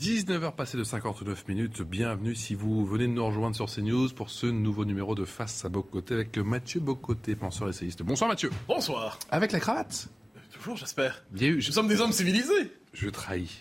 19h passées de 59 minutes, bienvenue si vous venez de nous rejoindre sur CNews pour ce nouveau numéro de Face à Bocoté avec Mathieu Bocoté, penseur essayiste. Bonsoir Mathieu. Bonsoir. Avec la cravate? Toujours, j'espère. Il y a eu, Nous sommes des hommes civilisés. je trahis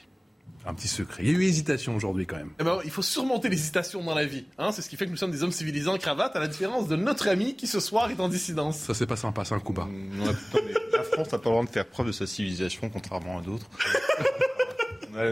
un petit secret. Il y a eu hésitation aujourd'hui quand même. Eh ben, il faut surmonter l'hésitation dans la vie. Hein c'est ce qui fait que nous sommes des hommes civilisés en cravate, à la différence de notre ami qui ce soir est en dissidence. Ça c'est pas sympa, c'est un coup bas. Mm, ouais, putain, mais la France n'a pas le droit de faire preuve de sa civilisation, contrairement à d'autres.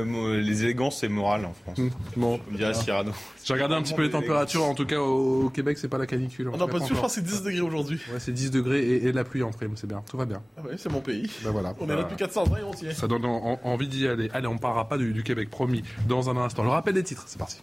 Mo- les élégances, c'est moral en France. Bon, Comme dirait Cyrano. j'ai regardé un petit peu les températures, en tout cas au, au Québec c'est pas la canicule. On n'a pas cas, de je encore. pense que c'est 10 degrés aujourd'hui. Ouais, c'est 10 degrés et, et la pluie en prime, c'est bien, tout va bien. Ah ouais, c'est mon pays. Ben voilà. On est là Euh, depuis 400 ans et on tient. Ça donne en- en- envie d'y aller. Allez, on parlera pas du, du Québec, promis, dans un instant. Le rappel des titres, c'est parti.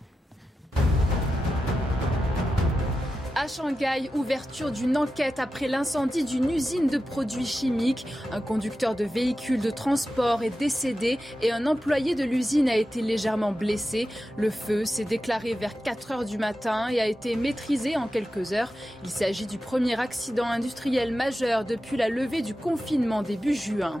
À Shanghai, ouverture d'une enquête après l'incendie d'une usine de produits chimiques. Un conducteur de véhicule de transport est décédé et un employé de l'usine a été légèrement blessé. Le feu s'est déclaré vers 4 heures du matin et a été maîtrisé en quelques heures. Il s'agit du premier accident industriel majeur depuis la levée du confinement début juin.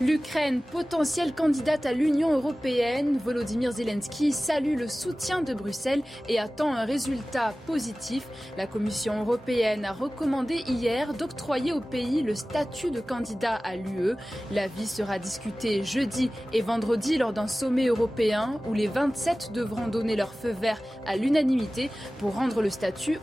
L'Ukraine, potentielle candidate à l'Union européenne, Volodymyr Zelensky salue le soutien de Bruxelles et attend un résultat positif. La Commission européenne a recommandé hier d'octroyer au pays le statut de candidat à l'UE. L'avis sera discuté jeudi et vendredi lors d'un sommet européen où les 27 devront donner leur feu vert à l'unanimité pour rendre le statut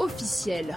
officiel.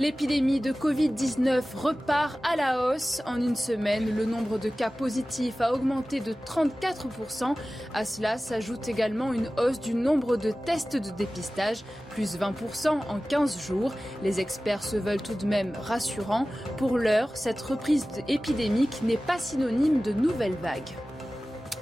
L'épidémie de Covid-19 repart à la hausse. En une semaine, le nombre de cas positifs a augmenté de 34%. À cela s'ajoute également une hausse du nombre de tests de dépistage, plus 20% en 15 jours. Les experts se veulent tout de même rassurants. Pour l'heure, cette reprise épidémique n'est pas synonyme de nouvelle vague.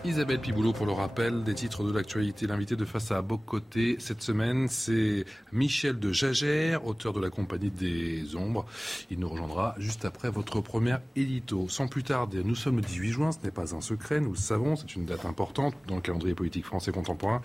Isabelle Piboulot pour le rappel des titres de l'actualité. L'invité de face à Bocoté cette semaine, c'est Michel de Jagère, auteur de la Compagnie des Ombres. Il nous rejoindra juste après votre première édito. Sans plus tarder, nous sommes le 18 juin, ce n'est pas un secret, nous le savons, c'est une date importante dans le calendrier politique français contemporain.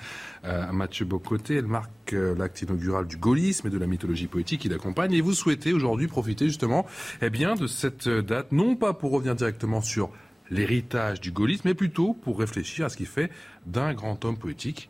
Euh, Mathieu Bocoté, elle marque euh, l'acte inaugural du gaullisme et de la mythologie poétique qui l'accompagne. Et vous souhaitez aujourd'hui profiter justement eh bien, de cette date, non pas pour revenir directement sur l'héritage du gaullisme, mais plutôt pour réfléchir à ce qui fait d'un grand homme poétique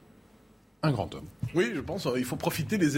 un grand homme. Oui, je pense qu'il faut profiter des,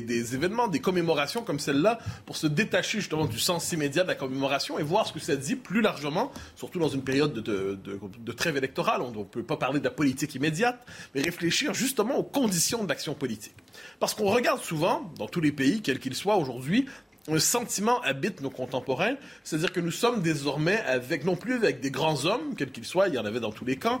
événements, des commémorations comme celle-là, pour se détacher justement du sens immédiat de la commémoration et voir ce que ça dit plus largement, surtout dans une période de, trêve électorale. On ne peut pas parler de la politique immédiate, mais réfléchir justement aux conditions de l'action politique. Parce qu'on regarde souvent, dans tous les pays, quels qu'ils soient aujourd'hui, un sentiment habite nos contemporains, c'est-à-dire que nous sommes désormais avec, non plus avec des grands hommes, quels qu'ils soient, il y en avait dans tous les camps,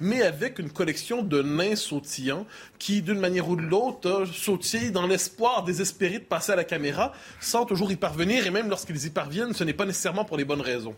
mais avec une collection de nains sautillants qui, d'une manière ou de l'autre, sautillent dans l'espoir désespéré de passer à la caméra sans toujours y parvenir, et même lorsqu'ils y parviennent, ce n'est pas nécessairement pour les bonnes raisons.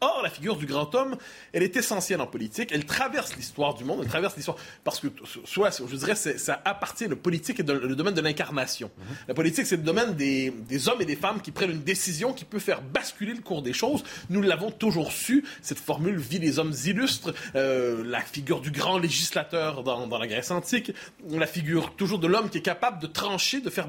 Or, la figure du grand homme, elle est essentielle en politique. Elle traverse l'histoire du monde, elle traverse l'histoire parce que soit, je dirais, ça appartient le politique et de- le domaine de l'incarnation. La politique, c'est le domaine des, des hommes et des femmes qui prennent une décision qui peut faire basculer le cours des choses. Nous l'avons toujours su. Cette formule vit les hommes illustres, euh, la figure du grand législateur dans, dans la Grèce antique, la figure toujours de l'homme qui est capable de trancher, de faire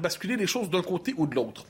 basculer les choses d'un côté ou de l'autre.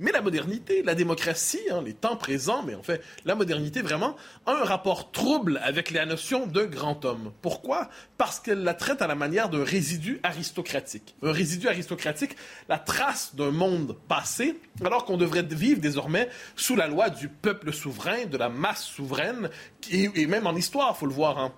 Mais la modernité, la démocratie, hein, les temps présents, mais en fait, la modernité vraiment, a un rapport trouble avec la notion de grand homme. Pourquoi? Parce qu'elle la traite à la manière d'un résidu aristocratique. Un résidu aristocratique, la trace d'un monde passé, alors qu'on devrait vivre désormais sous la loi du peuple souverain, de la masse souveraine, et, et même en histoire, faut le voir. Hein,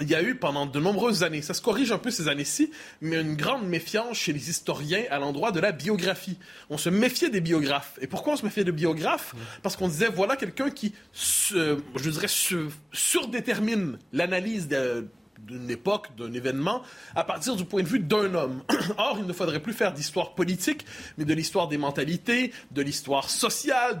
il y a eu pendant de nombreuses années, ça se corrige un peu ces années-ci, mais une grande méfiance chez les historiens à l'endroit de la biographie. On se méfiait des biographes. Et pourquoi on se méfiait des biographes? Parce qu'on disait, voilà quelqu'un qui, se- je dirais, se- surdétermine l'analyse de- d'une époque, d'un événement, à partir du point de vue d'un homme. Or, il ne faudrait plus faire d'histoire politique, mais de l'histoire des mentalités, de l'histoire sociale,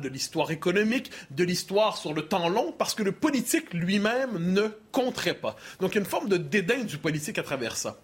de l'histoire économique, de l'histoire sur le temps long, parce que le politique lui-même ne compterait pas. Donc, il y a une forme de dédain du politique à travers ça.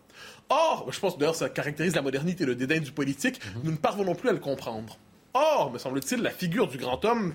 Or, je pense d'ailleurs ça caractérise la modernité, le dédain du politique, nous ne parvenons plus à le comprendre. Or, me semble-t-il, la figure du grand homme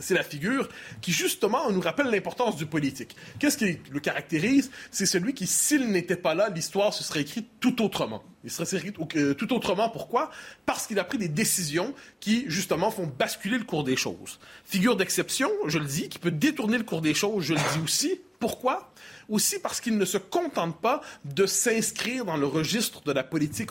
c'est la figure qui, justement, nous rappelle l'importance du politique. Qu'est-ce qui le caractérise? C'est celui qui, s'il n'était pas là, l'histoire se serait écrite tout autrement. Il serait écrite euh, tout autrement. Pourquoi? Parce qu'il a pris des décisions qui, justement, font basculer le cours des choses. Figure d'exception, je le dis, qui peut détourner le cours des choses, je le dis aussi. Pourquoi? Aussi parce qu'il ne se contente pas de s'inscrire dans le registre de la politique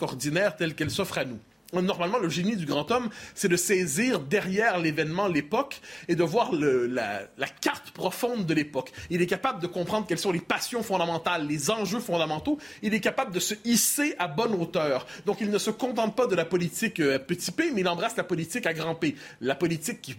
ordinaire telle qu'elle s'offre à nous. Normalement, le génie du grand homme, c'est de saisir derrière l'événement l'époque et de voir la, carte profonde de l'époque. Il est capable de comprendre quelles sont les passions fondamentales, les enjeux fondamentaux. Il est capable de se hisser à bonne hauteur. Donc, il ne se contente pas de la politique euh, petit p, mais il embrasse la politique à grand P. La politique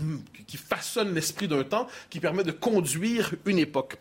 qui façonne l'esprit d'un temps, qui permet de conduire une époque.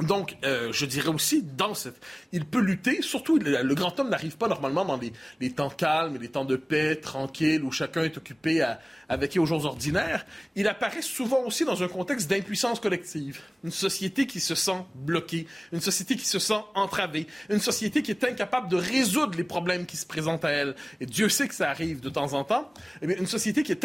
Donc, euh, je dirais aussi, dans cette, il peut lutter. Surtout, le, grand homme n'arrive pas normalement dans les, temps calmes, les temps de paix, tranquilles, où chacun est occupé à, avec aux jours ordinaires. Il apparaît souvent aussi dans un contexte d'impuissance collective. Une société qui se sent bloquée, une société qui se sent entravée, une société qui est incapable de résoudre les problèmes qui se présentent à elle. Et Dieu sait que ça arrive de temps en temps. Eh bien, une société qui est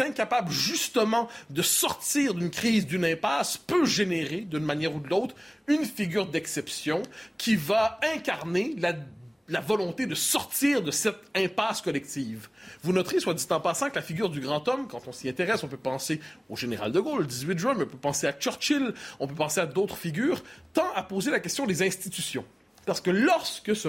incapable justement de sortir d'une crise, d'une impasse, peut générer, d'une manière ou de l'autre, une figure d'exception qui va incarner la, volonté de sortir de cette impasse collective. Vous noterez, soit dit en passant, que la figure du grand homme, quand on s'y intéresse, on peut penser au général de Gaulle, le 18 juin, on peut penser à Churchill, on peut penser à d'autres figures, tend à poser la question des institutions. Parce que lorsque se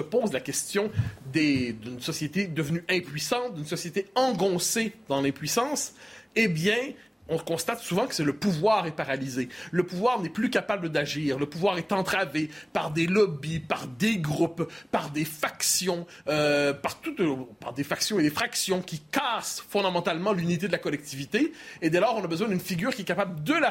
pose la question d'une société devenue impuissante, d'une société engoncée dans l'impuissance, eh bien, on constate souvent que c'est le pouvoir est paralysé. Le pouvoir n'est plus capable d'agir. Le pouvoir est entravé par des lobbies, par des groupes, par des factions, euh, par, euh, par des factions et des fractions qui cassent fondamentalement l'unité de la collectivité. Et dès lors, on a besoin d'une figure qui est capable de la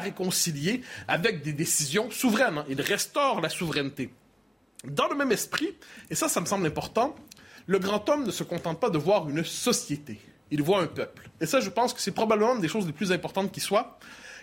réconcilier avec des décisions souveraines. Il restaure la souveraineté. Dans le même esprit, et ça, ça me semble important, le grand homme ne se contente pas de voir une société il voit un peuple. Et ça, je pense que c'est probablement une des choses les plus importantes qui soit.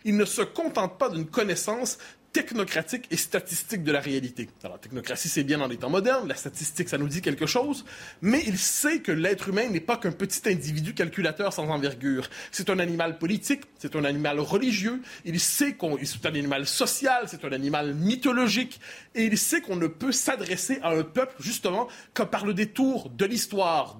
Il ne se contente pas d'une connaissance technocratique et statistique de la réalité. Alors, la technocratie, c'est bien dans les temps modernes, la statistique, ça nous dit quelque chose, mais il sait que l'être humain n'est pas qu'un petit individu calculateur sans envergure. C'est un animal politique, c'est un animal religieux, il sait qu'on c'est un animal social, c'est un animal mythologique, et il sait qu'on ne peut s'adresser à un peuple, justement, que par le détour de l'histoire,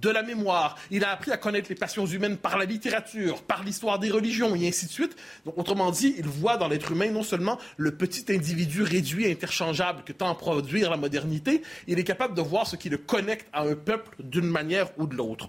de la mémoire. Il a appris à connaître les passions humaines par la littérature, par l'histoire des religions, et ainsi de suite. Donc, autrement dit, il voit dans l'être humain non seulement le petit petit individu réduit, interchangeable que tend à produire la modernité, il est capable de voir ce qui le connecte à un peuple d'une manière ou de l'autre.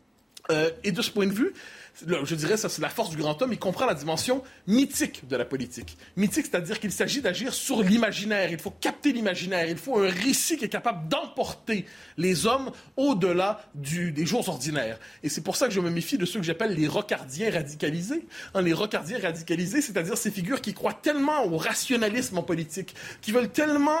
Euh, et de ce point de vue, je dirais, ça, c'est la force du grand homme. Il comprend la dimension mythique de la politique. Mythique, c'est-à-dire qu'il s'agit d'agir sur l'imaginaire. Il faut capter l'imaginaire. Il faut un récit qui est capable d'emporter les hommes au-delà des jours ordinaires. Et c'est pour ça que je me méfie de ceux que j'appelle les rocardiens radicalisés. Hein, les rocardiens radicalisés, c'est-à-dire ces figures qui croient tellement au rationalisme en politique, qui veulent tellement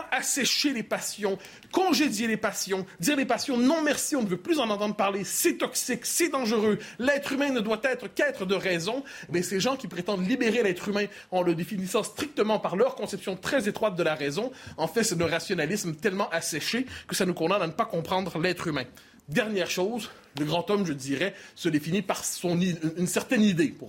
assécher les passions, congédier les passions, dire les passions non merci, on ne veut plus en entendre parler, c'est toxique, c'est dangereux, l'être humain ne doit être qu'être de raison, mais ces gens qui prétendent libérer l'être humain en le définissant strictement par leur conception très étroite de la raison, en fait, c'est un rationalisme tellement asséché que ça nous condamne à ne pas comprendre l'être humain. Dernière chose, le grand homme, je dirais, se définit par son, une certaine idée, pour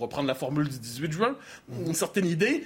reprendre la formule du 18 juin, une certaine idée,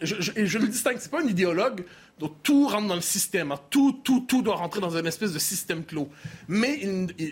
je, je, le distingue, c'est pas un idéologue, donc tout rentre dans le système, hein. tout, tout, tout doit rentrer dans une espèce de système clos. Mais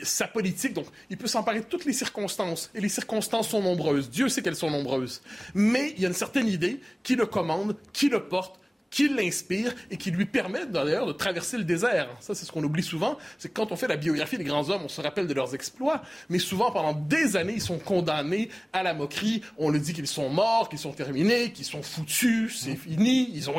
sa politique, donc il peut s'emparer de toutes les circonstances, et les circonstances sont nombreuses, Dieu sait qu'elles sont nombreuses, mais il y a une certaine idée qui le commande, qui le porte, qui l'inspire et qui lui permet d'ailleurs de traverser le désert. Ça, c'est ce qu'on oublie souvent. C'est que quand on fait la biographie des grands hommes, on se rappelle de leurs exploits, mais souvent pendant des années, ils sont condamnés à la moquerie. On le dit qu'ils sont morts, qu'ils sont terminés, qu'ils sont foutus, c'est fini, ils ont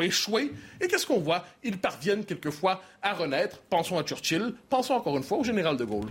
échoué. Et qu'est-ce qu'on voit? Ils parviennent quelquefois à renaître. Pensons à Churchill, pensons encore une fois au général de Gaulle.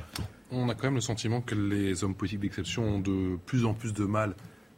On a quand même le sentiment que les hommes politiques d'exception ont de plus en plus de mal.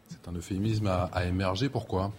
C'est un euphémisme à, à émerger. Pourquoi?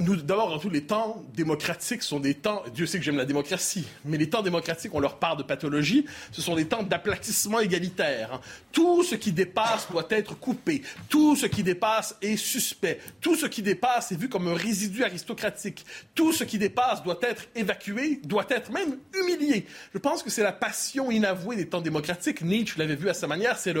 Nous, d'abord, dans tous les temps démocratiques sont des temps, Dieu sait que j'aime la démocratie, mais les temps démocratiques, on leur part de pathologie, ce sont des temps d'aplatissement égalitaire. hein. Tout ce qui dépasse doit être coupé, tout ce qui dépasse est suspect, tout ce qui dépasse est vu comme un résidu aristocratique, tout ce qui dépasse doit être évacué, doit être même humilié. Je pense que c'est la passion inavouée des temps démocratiques. Nietzsche l'avait vu à sa manière, c'est le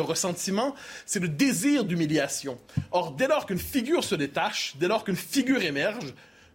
ressentiment, c'est le désir d'humiliation. Or, dès lors qu'une figure se détache, dès lors qu'une figure émerge,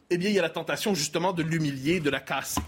eh bien, il y a la tentation justement de l'humilier, de la casser.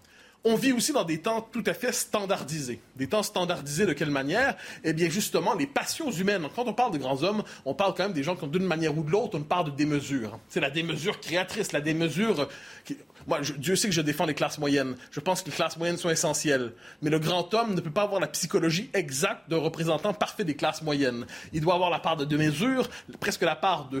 On vit aussi dans des temps tout à fait standardisés. Des temps standardisés de quelle manière? Eh bien, justement, les passions humaines. Quand on parle de grands hommes, on parle quand même des gens qui, d'une manière ou de l'autre, on parle de démesure. C'est la démesure créatrice, la démesure... Qui... Moi, je- Dieu sait que je défends les classes moyennes. Je pense que les classes moyennes sont essentielles. Mais le grand homme ne peut pas avoir la psychologie exacte d'un représentant parfait des classes moyennes. Il doit avoir la part de démesure, presque la part de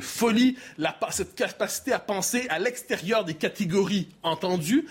folie, cette capacité à penser à l'extérieur des catégories entendues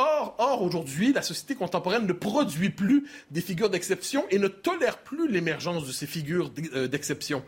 Or, or aujourd'hui, la société contemporaine ne produit plus des figures d'exception et ne tolère plus l'émergence de ces figures euh, d'exception.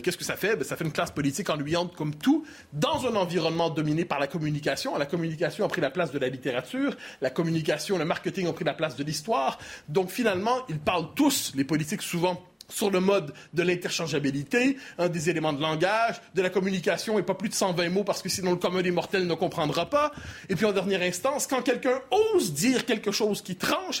Qu'est-ce que ça fait? Ben, Ça fait une classe politique ennuyante comme tout, dans un environnement dominé par la communication. La communication a pris la place de la littérature, la communication, le marketing ont pris la place de l'histoire. Donc finalement, ils parlent tous, les politiques souvent, sur le mode de l'interchangeabilité, des éléments de langage, de la communication et pas plus de 120 mots parce que sinon le commun des mortels ne comprendra pas. Et puis en dernière instance, quand quelqu'un ose dire quelque chose qui tranche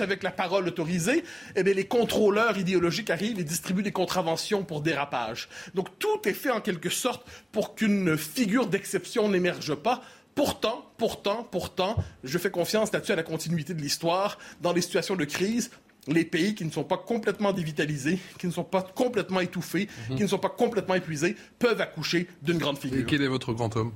avec la parole autorisée, eh bien les contrôleurs idéologiques arrivent et distribuent des contraventions pour dérapage. Donc tout est fait en quelque sorte pour qu'une figure d'exception n'émerge pas. Pourtant, pourtant, pourtant, je fais confiance là-dessus à la continuité de l'histoire. Dans les situations de crise, les pays qui ne sont pas complètement dévitalisés, qui ne sont pas complètement étouffés, qui ne sont pas complètement épuisés, peuvent accoucher d'une grande Et figure. quel est votre grand homme?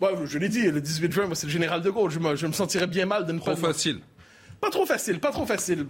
Ouais, je l'ai dit, le 18 juin, moi, c'est le général de Gaulle. Je me, je me sentirais bien mal de ne Trop pas... facile. Pas trop facile, pas trop facile.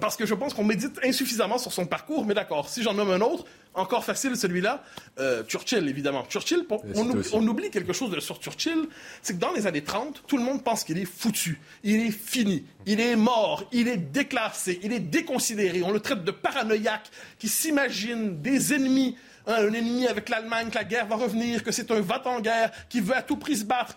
Parce que je pense qu'on médite insuffisamment sur son parcours, mais d'accord, si j'en nomme un autre, encore facile celui-là, euh, Churchill, évidemment. Churchill, pour- oublie, on oublie quelque chose de- sur Churchill, c'est que dans les années 30, tout le monde pense qu'il est foutu, il est fini, il est mort, il est déclassé, il est déconsidéré, on le traite de paranoïaque, qui s'imagine des ennemis hein, un ennemi avec l'Allemagne, que la guerre va revenir, que c'est un va en guerre, qui veut à tout prix se battre,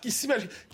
qui,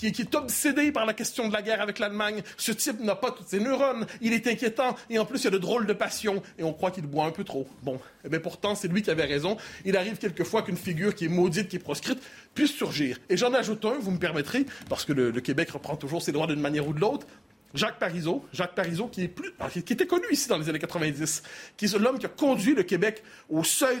est obsédé par la question de la guerre avec l'Allemagne. Ce type n'a pas toutes ses neurones, il est inquiétant, et en plus il a de drôles de passions, et on croit qu'il boit un peu trop. Bon, eh bien pourtant c'est lui qui avait raison. Il arrive quelquefois qu'une figure qui est maudite, qui est proscrite, puisse surgir. Et j'en ajoute un, vous me permettrez, parce que le, le Québec reprend toujours ses droits d'une manière ou de l'autre. Jacques Parizeau, Jacques Parizeau qui est plus, alors, qui était connu ici dans les années 90, qui est l'homme qui a conduit le Québec au seuil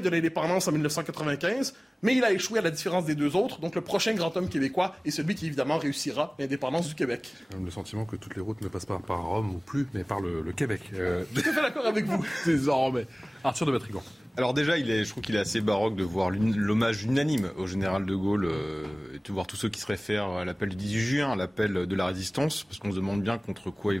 de l'indépendance en 1995, mais il a échoué à la différence des deux autres. Donc le prochain grand homme québécois est celui qui évidemment réussira l'indépendance du Québec. Le sentiment que toutes les routes ne passent pas par Rome ou plus, mais par le, le Québec. Euh, Tout à fait d'accord avec vous. désormais. Arthur de Batrigan. Alors déjà, il est, je trouve qu'il est assez baroque de voir l'hommage unanime au général de Gaulle euh, et de voir tous ceux qui se réfèrent à l'appel du 18 juin, à l'appel de la résistance, parce qu'on se demande bien contre quoi ils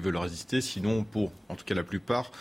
veulent résister, sinon pour, en tout cas la plupart,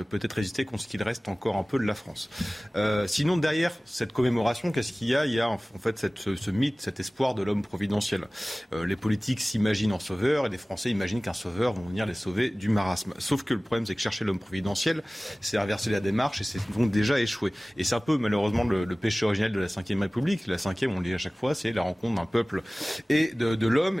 peut-être résister contre ce qu'il reste encore un peu de la France. Euh, sinon, derrière cette commémoration, qu'est-ce qu'il y a? Il y a en fait ce mythe, cet espoir de l'homme providentiel. Euh, les politiques s'imaginent en sauveur et les Français imaginent qu'un sauveur va venir les sauver du marasme. Sauf que le problème, c'est que chercher l'homme providentiel, c'est inverser la démarche et c'est donc déjà échoué. Et c'est un peu malheureusement le, péché originel de la Ve République. La cinquième, on le dit à chaque fois, c'est la rencontre d'un peuple et de, l'homme.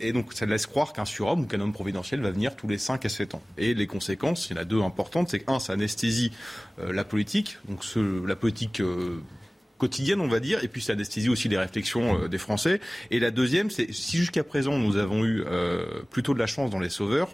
Et donc ça laisse croire qu'un surhomme ou qu'un homme providentiel va venir tous les 5 à 7 ans. Et les conséquences, il y en a deux importantes. C'est qu'un, ça anesthésie euh, la politique, donc la politique euh, quotidienne, on va dire, et puis ça anesthésie aussi les réflexions euh, des Français. Et la deuxième, c'est si jusqu'à présent nous avons eu plutôt de la chance dans les sauveurs,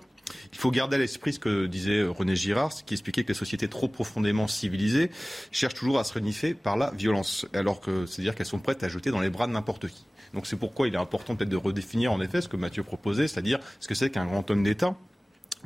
il faut garder à l'esprit ce que disait René Girard, qui expliquait que les sociétés trop profondément civilisées cherchent toujours à se renifler par la violence, alors que c'est-à-dire qu'elles sont prêtes à jeter dans les bras de n'importe qui. C'est pourquoi il est important peut-être de redéfinir en effet ce que Mathieu proposait, c'est-à-dire ce que c'est qu'un grand homme d'État.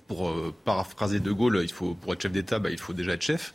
Pour euh, paraphraser De Gaulle, il faut, pour être chef d'État, bah, il faut déjà être chef.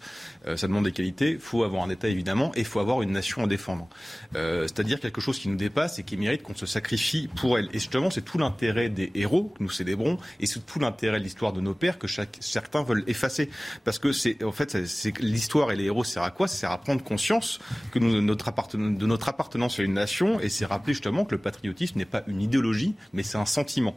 Euh, ça demande des qualités. Il faut avoir un État évidemment, et il faut avoir une nation à défendre. Euh, C'est-à-dire quelque chose qui nous dépasse et qui mérite qu'on se sacrifie pour elle. Et justement, c'est tout l'intérêt des héros que nous célébrons, et c'est tout l'intérêt de l'histoire de nos pères que certains veulent effacer, parce que c'est en fait, l'histoire et les héros sert à quoi? Ça sert à prendre conscience que de notre appartenance à une nation, et c'est rappeler justement que le patriotisme n'est pas une idéologie, mais c'est un sentiment.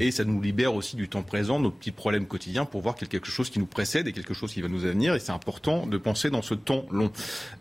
Et ça nous libère aussi du temps présent, nos petits problèmes quotidiens pour voir qu'il y a quelque chose qui nous précède et quelque chose qui va nous venir. Et c'est important de penser dans ce temps long.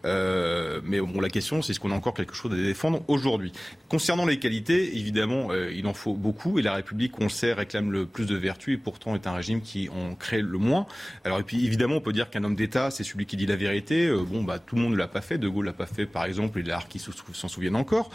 Euh, mais bon, la question, c'est est-ce qu'on a encore quelque chose à défendre aujourd'hui? Concernant les qualités, évidemment, euh, il en faut beaucoup. Et la République, on le sait, réclame le plus de vertus et pourtant est un régime qui en crée le moins. Alors, et puis évidemment, on peut dire qu'un homme d'État, c'est celui qui dit la vérité. Euh, bon, bah, tout le monde ne l'a pas fait. De Gaulle l'a pas fait, par exemple, et l'art qui s'en souviennent encore.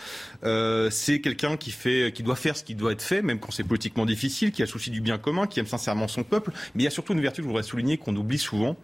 C'est quelqu'un qui qui doit faire ce qui doit être fait, même quand c'est politiquement difficile, qui a souci du bien commun, qui aime sincèrement son peuple. Mais il y a surtout une vertu que je voudrais souligner qu'on oublie souvent,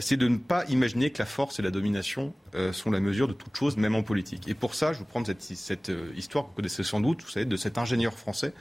c'est de ne pas imaginer que la force et la domination euh, sont la mesure de toute chose, même en politique. Et pour ça, je vous prendre cette, euh, histoire que vous connaissez sans doute, vous savez, de cet ingénieur français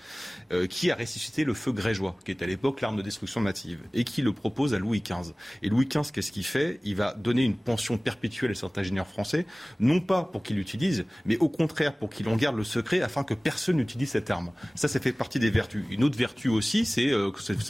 euh, qui a ressuscité le feu grégeois, qui est à l'époque l'arme de destruction massive, et qui le propose à Louis XV. Et Louis XV, qu'est-ce qu'il fait? Il va donner une pension perpétuelle à cet ingénieur français, non pas pour qu'il l'utilise, mais au contraire pour qu'il en garde le secret afin que personne n'utilise cette arme. Ça, ça fait partie des vertus. Une autre vertu aussi, c'est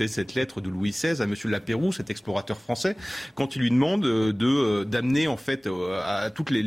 cette lettre de Louis XVI à M. Lapéroux, cet explorateur français, quand il lui demande de d'amener en fait à tous les,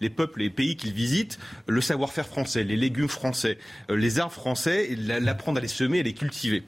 les, peuples, les pays qu'il visite, le savoir-faire français, les légumes français, euh, les arbres français, et l'apprendre à les semer, à les cultiver.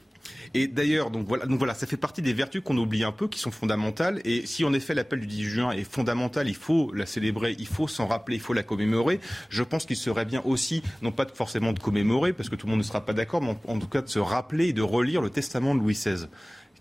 Et d'ailleurs, donc voilà, donc voilà, ça fait partie des vertus qu'on oublie un peu, qui sont fondamentales. Et si en effet l'appel du 10 juin est fondamental, il faut la célébrer, il faut s'en rappeler, il faut la commémorer. Je pense qu'il serait bien aussi, non pas forcément de commémorer, parce que tout le monde ne sera pas d'accord, mais en, en, tout cas de se rappeler et de relire le testament de Louis XVI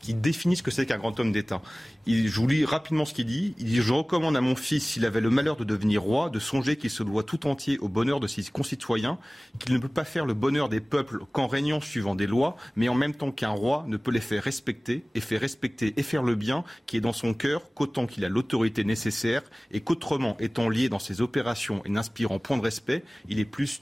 qui définit ce que c'est qu'un grand homme d'État. je vous lis rapidement ce qu'il dit. Il dit Je recommande à mon fils, s'il avait le malheur de devenir roi, de songer qu'il se doit tout entier au bonheur de ses concitoyens, qu'il ne peut pas faire le bonheur des peuples qu'en régnant suivant des lois, mais en même temps qu'un roi ne peut les faire respecter, et faire respecter et faire le bien qui est dans son cœur, qu'autant qu'il a l'autorité nécessaire, et qu'autrement, étant lié dans ses opérations et n'inspirant point de respect, il est plus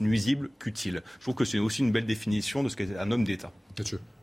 nuisible qu'utile. Je trouve que c'est aussi une belle définition de ce qu'est un homme d'État.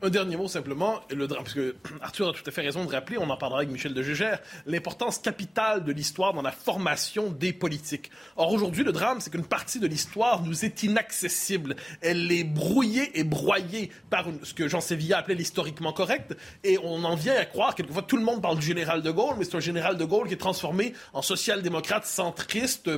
Un dernier mot simplement, le drame, parce que Arthur a tout à fait raison de rappeler, on en parlera avec Michel de Gégère, l'importance capitale de l'histoire dans la formation des politiques. Or aujourd'hui, le drame, c'est qu'une partie de l'histoire nous est inaccessible. Elle est brouillée et broyée par ce que Jean Sévilla appelait l'historiquement correct, et on en vient à croire, quelquefois tout le monde parle du général de Gaulle, mais c'est un général de Gaulle qui est transformé en social-démocrate centriste,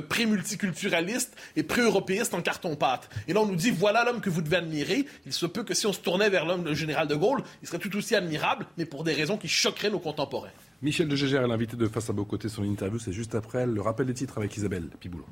pré-multiculturaliste et pré-européiste en carton-pâte. Et là, on nous dit, voilà l'homme que vous devez admirer. Il se peut que si on se tournait vers l'homme, le général de Gaulle, il serait tout aussi admirable, mais pour des raisons qui choqueraient nos contemporains. Michel de Gégère est l'invité de Face à Beau Côté. Son interview, c'est juste après le rappel des titres avec Isabelle Piboulot.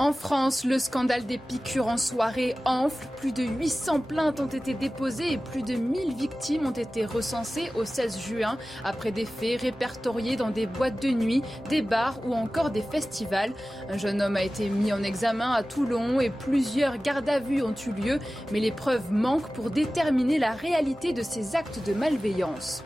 En France, le scandale des piqûres en soirée enfle. Plus de 800 plaintes ont été déposées et plus de 1000 victimes ont été recensées au 16 juin après des faits répertoriés dans des boîtes de nuit, des bars ou encore des festivals. Un jeune homme a été mis en examen à Toulon et plusieurs gardes à vue ont eu lieu, mais les preuves manquent pour déterminer la réalité de ces actes de malveillance.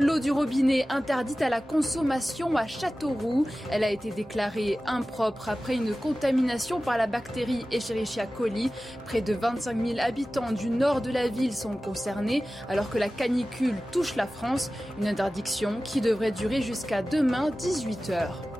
L'eau du robinet interdite à la consommation à Châteauroux. Elle a été déclarée impropre après une contamination par la bactérie Escherichia coli. Près de 25 000 habitants du nord de la ville sont concernés alors que la canicule touche la France. Une interdiction qui devrait durer jusqu'à demain 18 heures.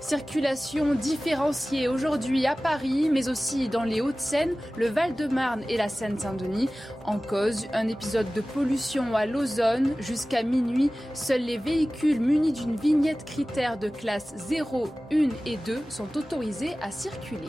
Circulation différenciée aujourd'hui à Paris, mais aussi dans les Hauts-de-Seine, le Val-de-Marne et la Seine-Saint-Denis. En cause, un épisode de pollution à l'ozone. Jusqu'à minuit, seuls les véhicules munis d'une vignette critère de classe 0, 1 et 2 sont autorisés à circuler.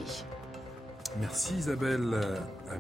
Merci Isabelle.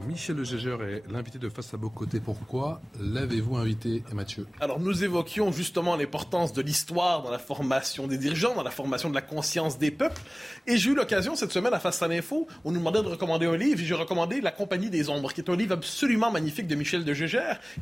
Michel Gégeur est l'invité de Face à Beau Côté. Pourquoi l'avez-vous invité, Mathieu? Alors, nous évoquions justement l'importance de l'histoire dans la formation des dirigeants, dans la formation de la conscience des peuples. Et j'ai eu l'occasion cette semaine à Face à l'Info, on nous demandait de recommander un livre, j'ai recommandé La Compagnie des Ombres, qui est un livre absolument magnifique de Michel de.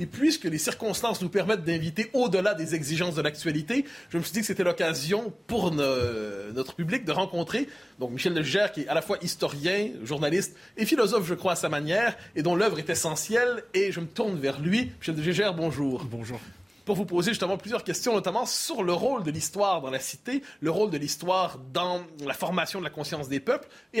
Et puisque les circonstances nous permettent d'inviter au-delà des exigences de l'actualité, je me suis dit que c'était l'occasion pour notre public de rencontrer donc Michel de qui est à la fois historien, journaliste et philosophe, je crois, à sa manière et dont l'œuvre est essentielle. Et je me tourne vers lui. Michel de Gégère, bonjour. Bonjour pour vous poser justement plusieurs questions, notamment sur le rôle de l'histoire dans la cité, le rôle de l'histoire dans la formation de la conscience des peuples, et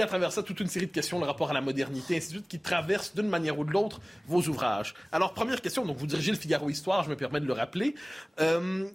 à travers ça, toute une série de questions, le rapport à la modernité, ainsi de suite, qui traversent d'une manière ou de l'autre vos ouvrages. Alors, première question, donc vous dirigez le Figaro Histoire, je me permets de le rappeler. Euh,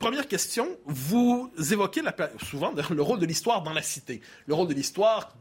Première question, vous évoquez souvent le rôle de l'histoire dans la cité. Le rôle de l'histoire,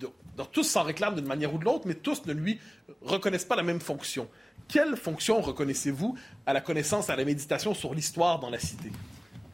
tous s'en réclament d'une manière ou de l'autre, mais tous ne lui reconnaissent pas la même fonction. Quelle fonction reconnaissez-vous à la connaissance, à la méditation sur l'histoire dans la cité?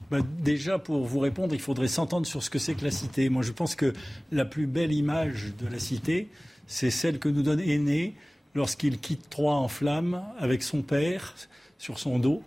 Bah, déjà, pour vous répondre, il faudrait s'entendre sur ce que c'est que la cité. Moi, je pense que la plus belle image de la cité, c'est celle que nous donne Aîné lorsqu'il quitte Troie en flammes avec son père sur son dos,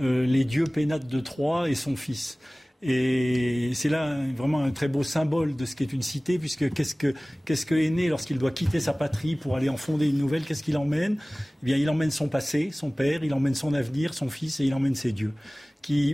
euh, les dieux pénatent de Troie et son fils. Et c'est là vraiment un très beau symbole de ce qu'est une cité, puisque qu'est-ce que, qu'est-ce que est né lorsqu'il doit quitter sa patrie pour aller en fonder une nouvelle Qu'est-ce qu'il emmène? Eh bien, il emmène son passé, son père, il emmène son avenir, son fils, et il emmène ses dieux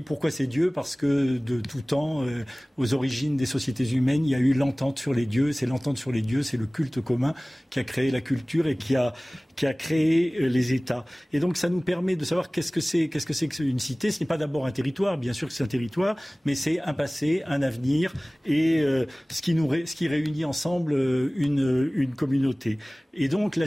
pourquoi c'est Dieu Parce que de tout temps, euh, aux origines des sociétés humaines, il y a eu l'entente sur les dieux. C'est l'entente sur les dieux, c'est le culte commun qui a créé la culture et qui a, qui a créé euh, les États. Et donc, ça nous permet de savoir qu'est-ce que c'est, qu'est-ce que c'est qu'une cité. Ce n'est pas d'abord un territoire, bien sûr que c'est un territoire, mais c'est un passé, un avenir et euh, ce, qui nous ce qui réunit ensemble une, une communauté. Et donc, la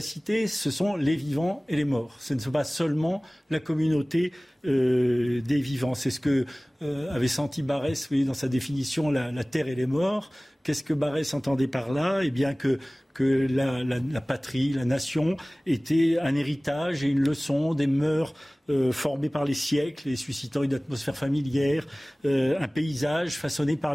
cité, ce sont les vivants et les morts. Ce ne sont pas seulement la communauté euh, des vivants. C'est ce que euh, avait senti Barès dans sa définition la, terre et les morts. Qu'est-ce que Barès entendait par là? Eh bien que, que la, patrie, la nation était un héritage et une leçon des mœurs euh, formées par les siècles et suscitant une atmosphère familière, un paysage façonné par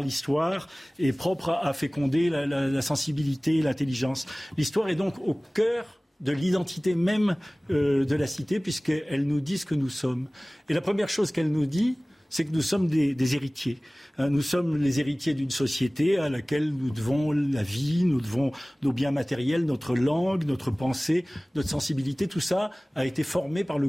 l'histoire et propre à, à féconder la sensibilité et l'intelligence. L'histoire est donc au cœur de l'identité même euh, de la cité, puisqu'elle nous dit ce que nous sommes. Et la première chose qu'elle nous dit, c'est que nous sommes des, héritiers. Hein, nous sommes les héritiers d'une société à laquelle nous devons la vie, nous devons nos biens matériels, notre langue, notre pensée, notre sensibilité. Tout ça a été formé par le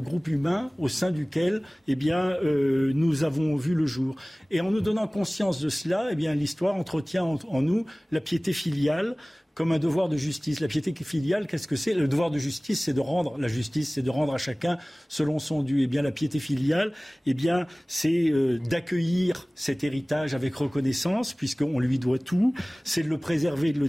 groupe humain au sein duquel eh bien, euh, nous avons vu le jour. Et en nous donnant conscience de cela, eh bien, l'histoire entretient en nous la piété filiale, comme un devoir de justice. La piété filiale, qu'est-ce que c'est? Le devoir de justice, c'est de rendre la justice, c'est de rendre à chacun selon son dû. Eh bien, la piété filiale, eh bien, c'est euh, d'accueillir cet héritage avec reconnaissance, puisqu'on lui doit tout. C'est de le préserver, de le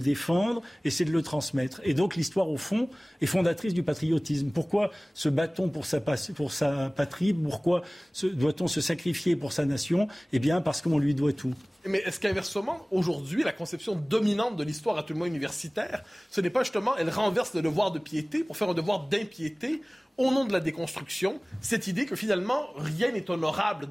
défendre, et c'est de le transmettre. Et donc, l'histoire, au fond, est fondatrice du patriotisme. Pourquoi se bat-on pour sa, pour sa patrie? Pourquoi doit-on se sacrifier pour sa nation? Eh bien, parce qu'on lui doit tout. Mais est-ce qu'inversement, aujourd'hui, la conception dominante de l'histoire, à tout le moins universitaire, ce n'est pas justement, elle renverse le devoir de piété pour faire un devoir d'impiété au nom de la déconstruction, cette idée que finalement, rien n'est honorable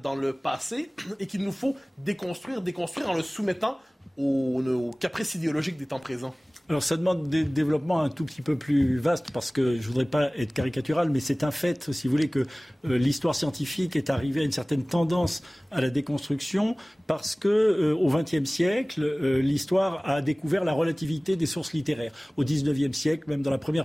dans le passé et qu'il nous faut déconstruire, déconstruire en le soumettant aux, aux caprices idéologiques des temps présents? Alors ça demande des développements un tout petit peu plus vastes parce que je voudrais pas être caricatural, mais c'est un fait, si vous voulez, que euh, l'histoire scientifique est arrivée à une certaine tendance à la déconstruction parce que euh, au XXe siècle, euh, l'histoire a découvert la relativité des sources littéraires. Au XIXe siècle, même dans la première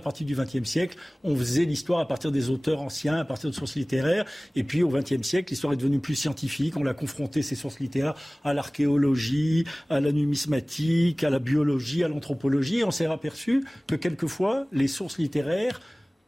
partie du XXe siècle, on faisait l'histoire à partir des auteurs anciens, à partir de sources littéraires. Et puis au XXe siècle, l'histoire est devenue plus scientifique. On a confronté ces sources littéraires à l'archéologie, à la numismatique, à la biologie, à l'anthropologie. On s'est aperçu que quelquefois, les sources littéraires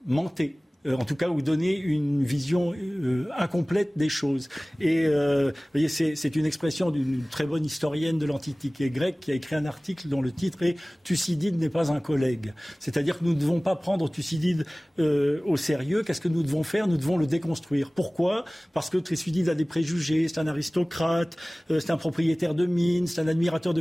mentaient. Euh, en tout cas, ou donner une vision euh, incomplète des choses. Et euh, voyez, c'est une expression d'une très bonne historienne de l'Antiquité grecque qui a écrit un article dont le titre est Thucydide n'est pas un collègue. C'est-à-dire que nous ne devons pas prendre Thucydide au sérieux. Qu'est-ce que nous devons faire? Nous devons le déconstruire. Pourquoi? Parce que Thucydide a des préjugés, c'est un aristocrate, c'est un propriétaire de mines, c'est un admirateur de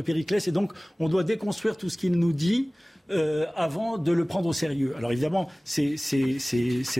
Périclès, et donc on doit déconstruire tout ce qu'il nous dit euh, avant de le prendre au sérieux. Alors évidemment, c'est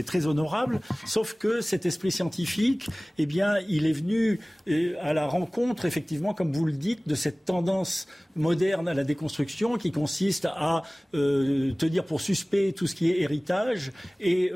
très honorable, sauf que cet esprit scientifique, eh bien, il est venu euh, à la rencontre, effectivement, comme vous le dites, de cette tendance moderne à la déconstruction qui consiste à euh, tenir pour suspect tout ce qui est héritage. Et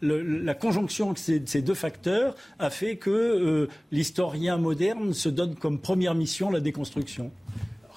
la conjonction de ces, deux facteurs a fait que l'historien moderne se donne comme première mission la déconstruction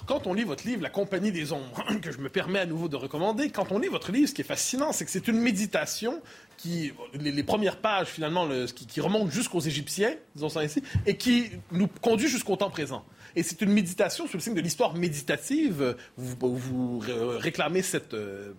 quand on lit votre livre La Compagnie des Ombres, que je me permets à nouveau de recommander, quand on lit votre livre, ce qui est fascinant, c'est que c'est une méditation qui, les, premières pages finalement, qui, remontent jusqu'aux Égyptiens, disons ça ainsi, et qui nous conduit jusqu'au temps présent. Et c'est une méditation sous le signe de l'histoire méditative. Vous, vous réclamez cette, euh,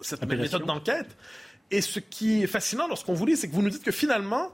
cette méthode d'enquête. Et ce qui est fascinant lorsqu'on vous lit, c'est que vous nous dites que finalement,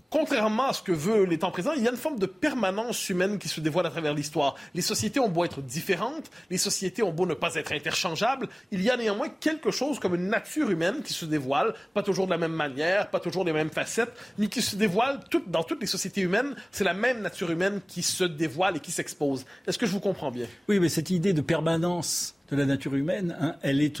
contrairement à ce que veut les temps présents, il y a une forme de permanence humaine qui se dévoile à travers l'histoire. Les sociétés ont beau être différentes, les sociétés ont beau ne pas être interchangeables, il y a néanmoins quelque chose comme une nature humaine qui se dévoile, pas toujours de la même manière, pas toujours des mêmes facettes, mais qui se dévoile dans toutes les sociétés humaines. C'est la même nature humaine qui se dévoile et qui s'expose. Est-ce que je vous comprends bien? Oui, mais cette idée de permanence de la nature humaine, hein, elle est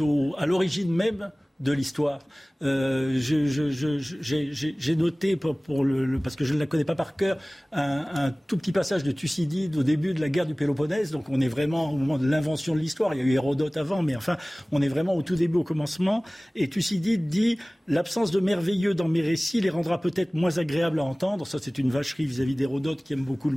au, à l'origine même de l'histoire. Euh, j'ai noté, pour, le, parce que je ne la connais pas par cœur, un, tout petit passage de Thucydide au début de la guerre du Péloponnèse. Donc on est vraiment au moment de l'invention de l'histoire. Il y a eu Hérodote avant, mais enfin, on est vraiment au tout début, au commencement. Et Thucydide dit L'absence de merveilleux dans mes récits les rendra peut-être moins agréables à entendre. Ça, c'est une vacherie vis-à-vis d'Hérodote qui aime beaucoup le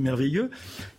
merveilleux.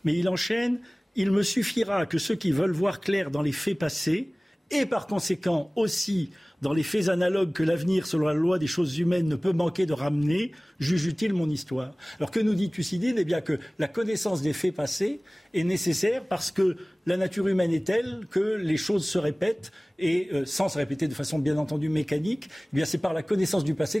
Mais il enchaîne Il me suffira que ceux qui veulent voir clair dans les faits passés, et par conséquent aussi dans les faits analogues que l'avenir, selon la loi des choses humaines, ne peut manquer de ramener, juge-t-il mon histoire? Alors que nous dit Thucydide Eh bien que la connaissance des faits passés est nécessaire parce que la nature humaine est telle que les choses se répètent et euh, sans se répéter de façon bien entendu mécanique, eh bien c'est par la connaissance du passé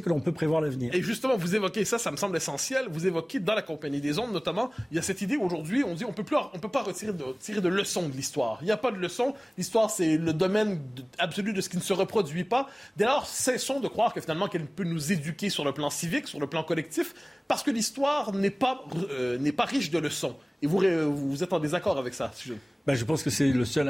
que l'on peut prévoir l'avenir. Et justement, vous évoquez ça, ça me semble essentiel. Vous évoquez dans la compagnie des ondes, notamment, il y a cette idée aujourd'hui, on dit on peut plus, on peut pas retirer de, tirer de leçons de l'histoire. Il n'y a pas de leçons. L'histoire, c'est le domaine absolu de ce qui ne se reproduit pas. Dès lors, cessons de croire que finalement qu'elle peut nous éduquer sur le plan civique, sur le plan collectif, parce que l'histoire n'est pas, euh, pas riche de leçons. Et vous, êtes en désaccord avec ça, si je... Ben, je pense que c'est le seul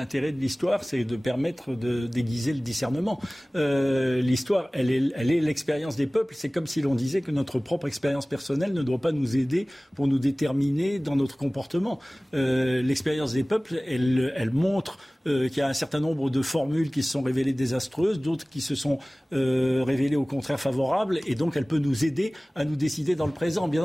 intérêt de l'histoire, c'est de permettre de déguiser le discernement. Euh, l'histoire, elle est, elle est l'expérience des peuples. C'est comme si l'on disait que notre propre expérience personnelle ne doit pas nous aider pour nous déterminer dans notre comportement. Euh, l'expérience des peuples, elle, elle montre euh, qu'il y a un certain nombre de formules qui se sont révélées désastreuses, d'autres qui se sont euh, révélées au contraire favorables, et donc elle peut nous aider à nous décider dans le présent. Bien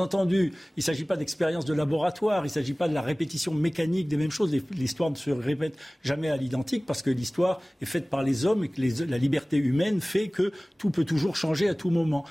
entendu, il ne s'agit pas d'expérience de laboratoire, il ne s'agit pas de la répétition mécanique des mêmes choses. L'histoire ne se répète jamais à l'identique parce que l'histoire est faite par les hommes et que la liberté humaine fait que tout peut toujours changer à tout moment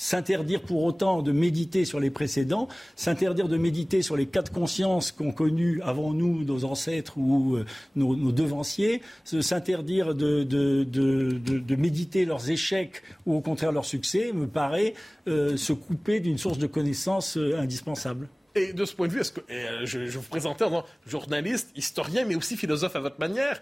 s'interdire pour autant de méditer sur les précédents, s'interdire de méditer sur les cas de conscience qu'ont connus avant nous nos ancêtres ou euh, nos, devanciers, s'interdire de, méditer leurs échecs ou au contraire leurs succès, me paraît euh, se couper d'une source de connaissances euh, indispensable. Et de ce point de vue, est-ce que euh, je, vous présentais en journaliste, historien, mais aussi philosophe à votre manière,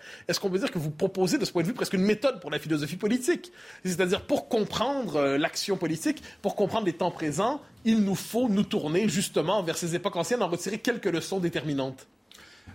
est-ce qu'on peut dire que vous proposez de ce point de vue presque une méthode pour la philosophie politique? C'est-à-dire pour comprendre euh, l'action politique, pour comprendre les temps présents, il nous faut nous tourner justement vers ces époques anciennes, en retirer quelques leçons déterminantes.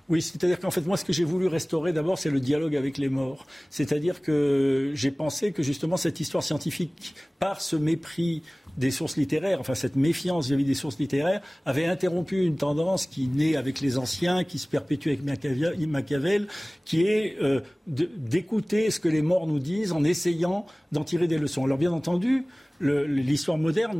Oui, c'est-à-dire qu'en fait, moi, ce que j'ai voulu restaurer d'abord, c'est le dialogue avec les morts. C'est-à-dire que j'ai pensé que justement cette histoire scientifique, par ce mépris des sources littéraires, enfin cette méfiance vis-à-vis des sources littéraires, avait interrompu une tendance qui naît avec les anciens, qui se perpétue avec Machiavel, qui est euh, d'écouter ce que les morts nous disent en essayant d'en tirer des leçons. Alors bien entendu, l'histoire moderne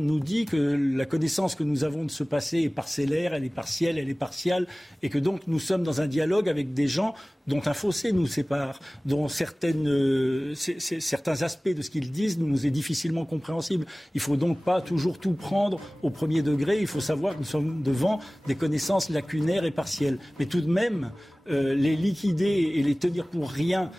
nous dit que la connaissance que nous avons de ce passé est parcellaire, elle est partielle, elle est partielle, et que donc nous sommes dans un dialogue avec des gens dont un fossé nous sépare, dont euh, certains aspects de ce qu'ils disent nous est difficilement compréhensible. Il ne faut donc pas toujours tout prendre au premier degré. Il faut savoir que nous sommes devant des connaissances lacunaires et partielles. Mais tout de même, euh, les liquider et les tenir pour rien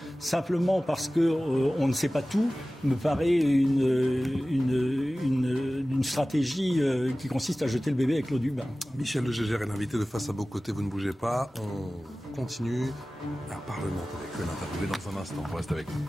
simplement parce qu'on euh, ne sait pas tout me paraît une, stratégie qui consiste à jeter le bébé avec l'eau du bain. Michel Le Gégère est l'invité de Face à Beau Côté, vous ne bougez pas. On continue à parlementer avec eux, interviewer dans un instant. Reste avec nous.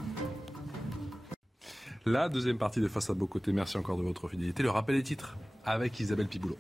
La deuxième partie de Face à Beau Côté, merci encore de votre fidélité. Le rappel des titres avec Isabelle Piboulot.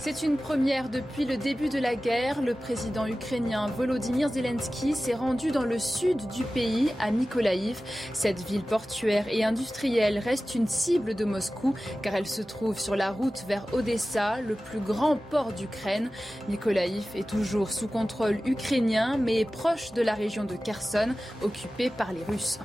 C'est une première depuis le début de la guerre. Le président ukrainien Volodymyr Zelensky s'est rendu dans le sud du pays, à Mykolaïv. Cette ville portuaire et industrielle reste une cible de Moscou car elle se trouve sur la route vers Odessa, le plus grand port d'Ukraine. Mykolaïv est toujours sous contrôle ukrainien mais est proche de la région de Kherson, occupée par les Russes.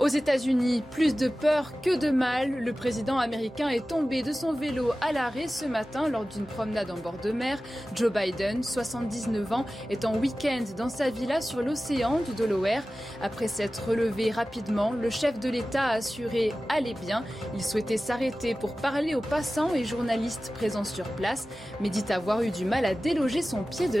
Aux États-Unis, plus de peur que de mal. Le président américain est tombé de son vélo à l'arrêt ce matin lors d'une promenade en bord de mer. Joe Biden, 79 ans, est en week-end dans sa villa sur l'océan du Delaware. Après s'être relevé rapidement, le chef de l'État a assuré aller bien. Il souhaitait s'arrêter pour parler aux passants et journalistes présents sur place, mais dit avoir eu du mal à déloger son pied de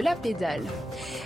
la pédale.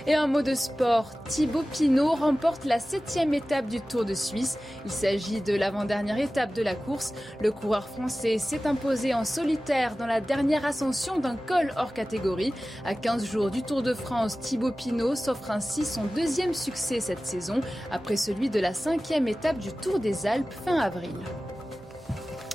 Et un mot de sport, Thibaut Pinot remporte la septième étape du Tour de Suisse. Il s'agit de l'avant-dernière étape de la course. Le coureur français s'est imposé en solitaire dans la dernière ascension d'un col hors catégorie. À 15 jours du Tour de France, Thibaut Pinot s'offre ainsi son deuxième succès cette saison, après celui de la cinquième étape du Tour des Alpes fin avril.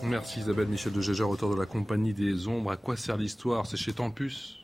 Merci Isabelle Michel de Gégère, auteur de la Compagnie des Ombres. À quoi sert l'histoire? C'est chez Tempus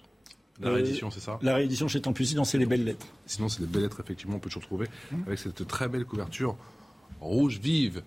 La réédition, c'est ça? La réédition chez Temple, sinon c'est les belles lettres. Sinon, c'est les belles lettres, effectivement, on peut toujours trouver, avec cette très belle couverture rouge vive.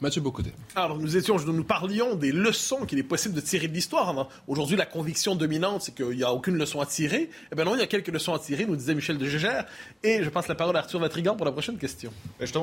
Mathieu Bocoté. Alors, nous étions, nous parlions des leçons qu'il est possible de tirer de l'histoire. Aujourd'hui, la conviction dominante, c'est qu'il n'y a aucune leçon à tirer. Eh bien non, il y a quelques leçons à tirer, nous disait Michel de Gégère. Et je passe la parole à Arthur Vatrigan pour la prochaine question.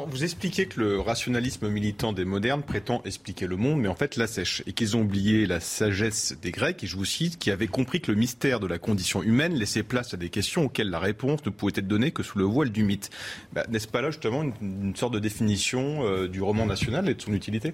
Vous expliquez que le rationalisme militant des modernes prétend expliquer le monde, mais en fait la sèche. Et qu'ils ont oublié la sagesse des Grecs, et je vous cite, qui avaient compris que le mystère de la condition humaine laissait place à des questions auxquelles la réponse ne pouvait être donnée que sous le voile du mythe. Bah, n'est-ce pas là justement une, sorte de définition euh, du roman national et utilité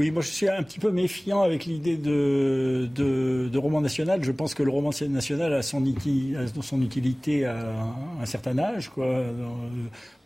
oui, moi je suis un petit peu méfiant avec l'idée de, roman national. Je pense que le roman national a son, utilité à un, certain âge. Quoi.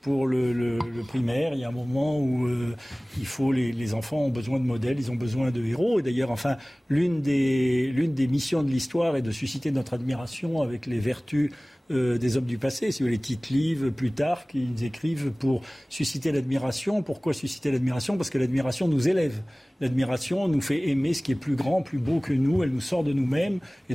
Pour le, primaire, il y a un moment où euh, il faut les, enfants ont besoin de modèles, ils ont besoin de héros. Et d'ailleurs, enfin, l'une des missions de l'histoire est de susciter notre admiration avec les vertus euh, des hommes du passé. Si vous les titres livres plus tard, qu'ils écrivent pour susciter l'admiration. Pourquoi susciter l'admiration? Parce que l'admiration nous élève. L'admiration nous fait aimer ce qui est plus grand, plus beau que nous. Elle nous sort de nous-mêmes et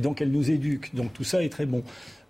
donc elle nous éduque. Donc tout ça est très bon.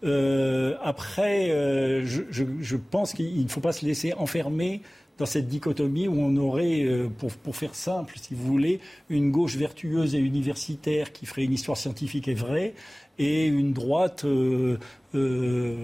Euh, après, euh, je, pense qu'il ne faut pas se laisser enfermer dans cette dichotomie où on aurait, pour, pour, faire simple, si vous voulez, une gauche vertueuse et universitaire qui ferait une histoire scientifique et vraie, et une droite euh, euh,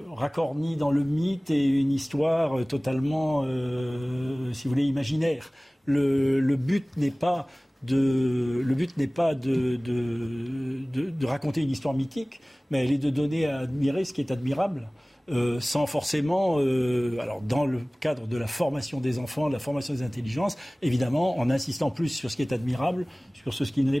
racornie dans le mythe et une histoire totalement, euh, si vous voulez, imaginaire. Le, but n'est pas de, le but n'est pas de, de, raconter une histoire mythique, mais elle est de donner à admirer ce qui est admirable. Euh, sans forcément, euh, alors dans le cadre de la formation des enfants, de la formation des intelligences, évidemment, en insistant plus sur ce qui est admirable, sur ce qui ne l'est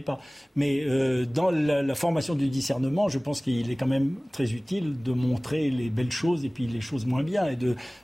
pas. Mais euh, dans la, formation du discernement, je pense qu'il est quand même très utile de montrer les belles choses et puis les choses moins bien. Et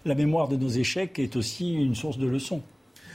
la mémoire de nos échecs est aussi une source de leçons.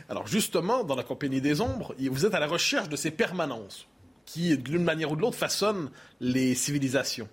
Alors justement, dans la compagnie des ombres, vous êtes à la recherche de ces permanences qui, d'une manière ou de l'autre, façonnent les civilisations.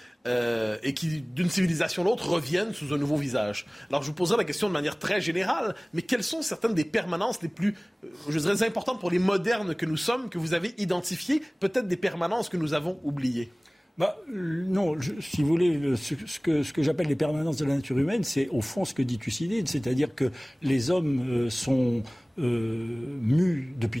Euh, et qui, d'une civilisation à l'autre, reviennent sous un nouveau visage. Alors, je vous poserai la question de manière très générale, mais quelles sont certaines des permanences les plus, euh, je dirais, importantes pour les modernes que nous sommes, que vous avez identifiées, peut-être des permanences que nous avons oubliées? Bah, non, si vous voulez, ce, que, ce que j'appelle les permanences de la nature humaine, c'est au fond ce que dit Thucydide, c'est-à-dire que les hommes euh, sont euh, mus depuis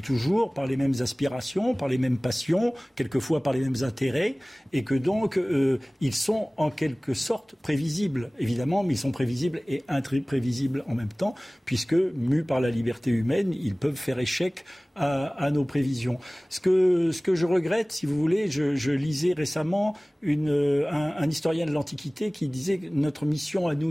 toujours par les mêmes aspirations, par les mêmes passions, quelquefois par les mêmes intérêts, et que donc euh, ils sont en quelque sorte prévisibles, évidemment, mais ils sont prévisibles et imprévisibles en même temps, puisque mus par la liberté humaine, ils peuvent faire échec à, nos prévisions. Ce que, ce que je regrette, si vous voulez, je, lisais récemment un, un, historien de l'Antiquité qui disait que notre mission à nous,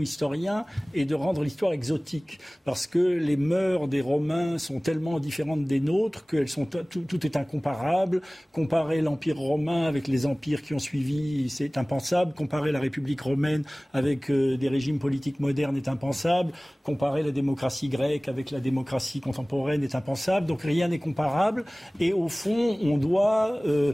historiens, est de rendre l'histoire exotique, parce que les mœurs des Romains sont tellement différentes des nôtres que sont, tout, est incomparable. Comparer l'Empire romain avec les empires qui ont suivi, c'est impensable. Comparer la République romaine avec euh, des régimes politiques modernes est impensable. Comparer la démocratie grecque avec la démocratie contemporaine est impensable. Donc rien n'est comparable. Et au fond, on doit euh,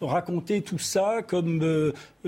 raconter tout ça comme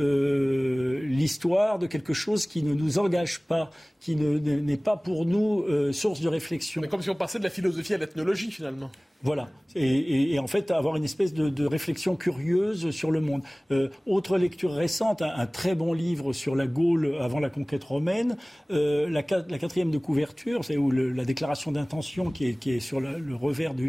euh, l'histoire de quelque chose qui ne nous engage pas, qui n'est pas pour nous euh, source de réflexion. Mais comme si on passait de la philosophie à l'ethnologie finalement. Voilà. Et, en fait, avoir une espèce de, réflexion curieuse sur le monde. Euh, autre lecture récente, un, très bon livre sur la Gaule avant la conquête romaine, euh, la, quatrième de couverture, c'est où la déclaration d'intention qui est, sur le revers du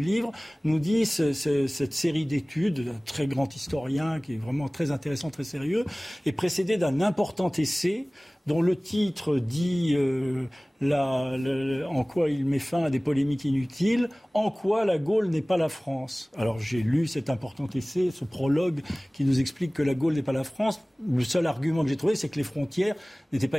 livre, nous dit cette série d'études d'un très grand historien qui est vraiment très intéressant, très sérieux, est précédée d'un important essai dont le titre dit euh, en quoi il met fin à des polémiques inutiles, en quoi la Gaule n'est pas la France. Alors j'ai lu cet important essai, ce prologue qui nous explique que la Gaule n'est pas la France. Le seul argument que j'ai trouvé, c'est que les frontières n'étaient pas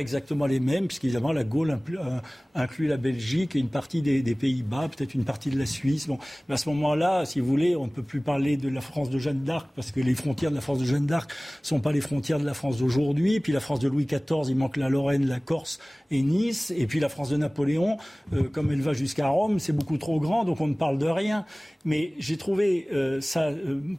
exactement les mêmes, puisqu'évidemment la Gaule euh, inclut, la Belgique et une partie des, Pays-Bas, peut-être une partie de la Suisse. Bon, à ce moment-là, si vous voulez, on ne peut plus parler de la France de Jeanne d'Arc, parce que les frontières de la France de Jeanne d'Arc ne sont pas les frontières de la France d'aujourd'hui. Puis la France de Louis XIV, il manque la Lorraine, la Corse et Nice. Et puis la France de Napoléon, euh, comme elle va jusqu'à Rome, c'est beaucoup trop grand, donc on ne parle de rien. Mais j'ai trouvé euh, ça euh,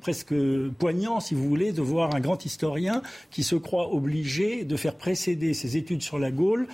presque poignant, si vous voulez, de voir un grand historien qui se croit obligé de faire précéder ses études sur la Gaule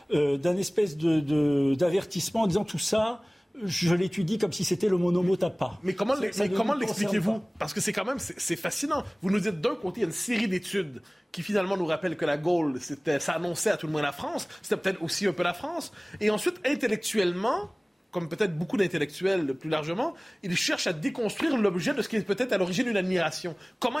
d'un espèce d'avertissement en disant tout ça, je l'étudie comme si c'était le monomotapa. Mais comment, l'expliquez-vous? Parce que c'est quand même c'est fascinant. Vous nous dites d'un côté, il y a une série d'études qui finalement nous rappellent que la Gaule, ça annonçait à tout le monde la France, c'était peut-être aussi un peu la France. Et ensuite, intellectuellement, comme peut-être beaucoup d'intellectuels plus largement, ils cherchent à déconstruire l'objet de ce qui est peut-être à l'origine d'une admiration. Comment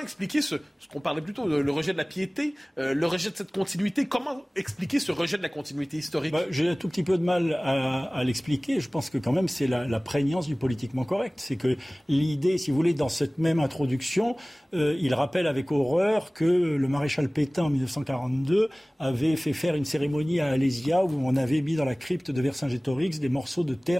expliquer ce, ce qu'on parlait plus tôt, le, rejet de la piété, euh, le rejet de cette continuité? Comment expliquer ce rejet de la continuité historique? Bah, J'ai un tout petit peu de mal à, l'expliquer. Je pense que quand même c'est la, prégnance du politiquement correct. C'est que l'idée, si vous voulez, dans cette même introduction, euh, il rappelle avec horreur que le maréchal Pétain en 1942 avait fait faire une cérémonie à Alésia où on avait mis dans la crypte de Vercingétorix des morceaux de terre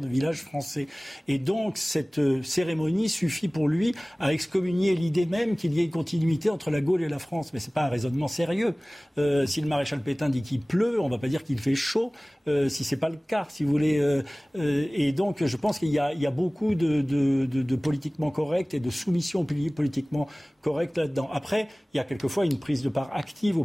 de village français. Et donc, cette euh, cérémonie suffit pour lui à excommunier l'idée même qu'il y ait une continuité entre la Gaule et la France. Mais ce n'est pas un raisonnement sérieux. Euh, si le maréchal Pétain dit qu'il pleut, on ne va pas dire qu'il fait chaud. Euh, si ce n'est pas le cas, si vous voulez. et donc, je pense qu'il y, a beaucoup de, politiquement correct et de soumission politiquement correct là-dedans. Après, il y a quelquefois une prise de part active au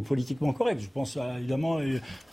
politiquement correct. Je pense à, évidemment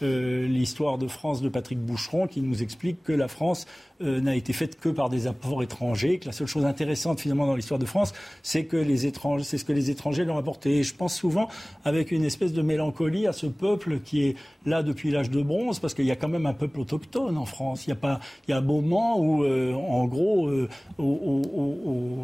l'histoire de France de Patrick Boucheron qui nous explique que la France euh, n'a été faite que par des apports étrangers, que la seule chose intéressante finalement dans l'histoire de France, c'est que les étrangers, c'est ce que les étrangers l'ont apporté. Et je pense souvent avec une espèce de mélancolie à ce peuple qui est là depuis l'âge de bronze, parce qu'il y a quand même un peuple autochtone en France. Il y a pas, il y a un moment où, euh, en gros, euh,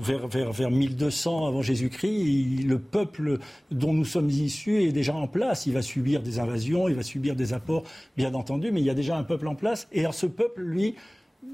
vers, vers, vers 1200 avant Jésus-Christ, le peuple dont nous sommes issus est déjà en place. Il va subir des invasions, il va subir des apports, bien entendu, mais il y a déjà un peuple en place. Et ce peuple, lui,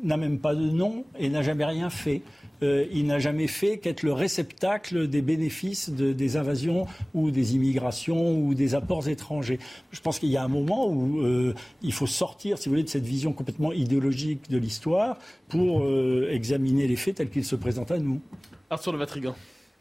n'a même pas de nom et n'a jamais rien fait. Euh, il n'a jamais fait qu'être le réceptacle des bénéfices des invasions ou des immigrations ou des apports étrangers. Je pense qu'il y a un moment où euh, il faut sortir, si vous voulez, de cette vision complètement idéologique de l'histoire pour euh, examiner les faits tels qu'ils se présentent à nous. Arthur de.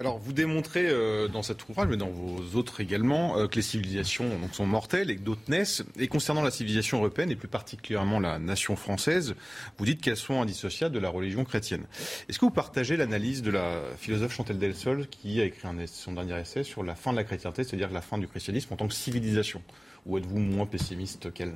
Alors, vous démontrez euh, dans cet ouvrage, mais dans vos autres également, euh, que les civilisations donc, sont mortelles et que d'autres naissent. Et concernant la civilisation européenne, et plus particulièrement la nation française, vous dites qu'elles sont indissociables de la religion chrétienne. Est-ce que vous partagez l'analyse de la philosophe Chantal Delsol, qui a écrit son dernier essai sur la fin de la chrétienté, c'est-à-dire la fin du christianisme en tant que civilisation? Ou êtes-vous moins pessimiste qu'elle?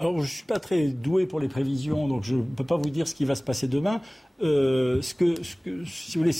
Alors, je ne suis pas très doué pour les prévisions, donc je ne peux pas vous dire ce qui va se passer demain. Euh, ce, que, si vous voulez,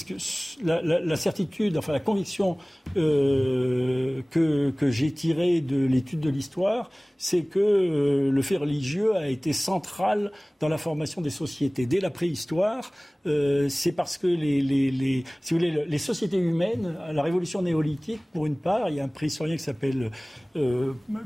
la, certitude, enfin la conviction euh, que, j'ai tirée de l'étude de l'histoire, c'est que euh, le fait religieux a été central dans la formation des sociétés. Dès la préhistoire, c'est parce que les, les, si vous voulez, les sociétés humaines, la révolution néolithique, pour une part, il y a un préhistorien qui s'appelle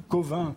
Covin,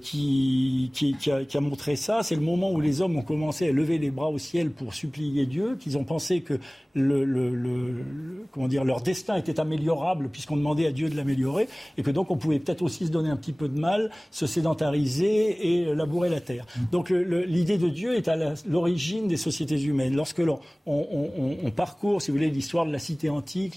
qui, qui, a, qui, a, montré ça. C'est le moment où les hommes ont commencé à lever les bras au ciel pour supplier Dieu, qu'ils ont pensé que le, comment dire, leur destin était améliorable puisqu'on demandait à Dieu de l'améliorer, et que donc on pouvait peut-être aussi se donner un petit peu de mal, se sédentariser et labourer la terre. Donc l'idée de Dieu est à l'origine des sociétés humaines. Lorsque l'on on, parcourt, si vous voulez, l'histoire de la cité antique,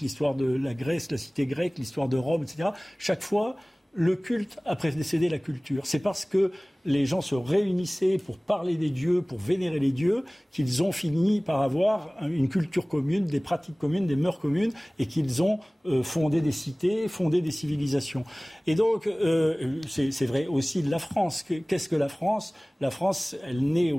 l'histoire de la Grèce, la cité grecque, l'histoire de Rome, etc., chaque fois, le culte a précédé la culture. C'est parce que les gens se réunissaient pour parler des dieux, pour vénérer les dieux, qu'ils ont fini par avoir une culture commune, des pratiques communes, des mœurs communes, et qu'ils ont euh, fondé des cités, fondé des civilisations. Et donc, euh, c'est vrai aussi de la France. Qu'est-ce que la France? La France, elle naît au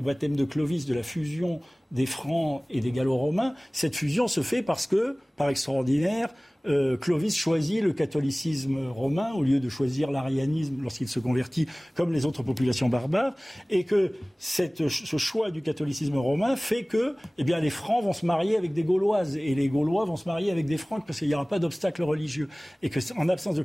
baptême de Clovis de la fusion des Francs et des Gallo-Romains. Cette fusion se fait parce que, par extraordinaire, euh, Clovis choisit le catholicisme romain au lieu de choisir l'arianisme lorsqu'il se convertit comme les autres populations barbares, et que ce choix du catholicisme romain fait que eh bien, les Francs vont se marier avec des Gauloises, et les Gaulois vont se marier avec des Francs parce qu'il n'y aura pas d'obstacle religieux. Et qu'en absence de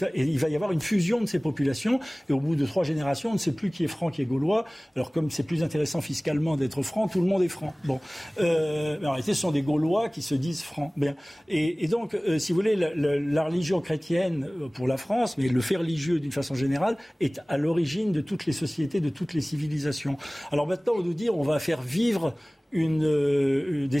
et il va y avoir une fusion de ces populations, et au bout de trois générations, on ne sait plus qui est franc, qui est gaulois. Alors comme c'est plus intéressant fiscalement d'être franc, tout le monde est franc. Bon, euh, mais en réalité, ce sont des Gaulois qui se disent francs. Bien. Et, et donc, euh, si vous voulez, la, religion chrétienne euh, pour la France, mais le fait religieux d'une façon générale, est à l'origine de toutes les sociétés, de toutes les civilisations. Alors maintenant, on nous dit on va faire vivre euh, des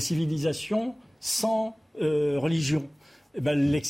civilisations sans euh, religion. Eh ben,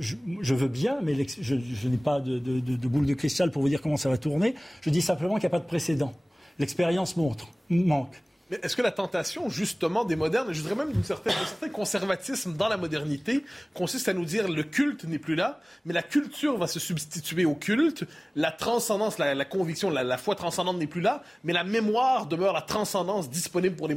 je, veux bien, mais je, n'ai pas de, de, boule de cristal pour vous dire comment ça va tourner. Je dis simplement qu'il n'y a pas de précédent. L'expérience montre, manque. Mais est-ce que la tentation, justement, des modernes, je dirais même d'un certain, conservatisme dans la modernité, consiste à nous dire le culte n'est plus là, mais la culture va se substituer au culte, la transcendance, la, conviction, la, la, foi transcendante n'est plus là, mais la mémoire demeure la transcendance disponible pour les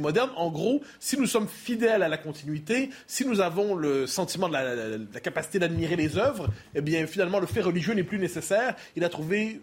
modernes. En gros, si nous sommes fidèles à la continuité, si nous avons le sentiment de la, la capacité d'admirer les œuvres, eh bien, finalement, le fait religieux n'est plus nécessaire. Il a trouvé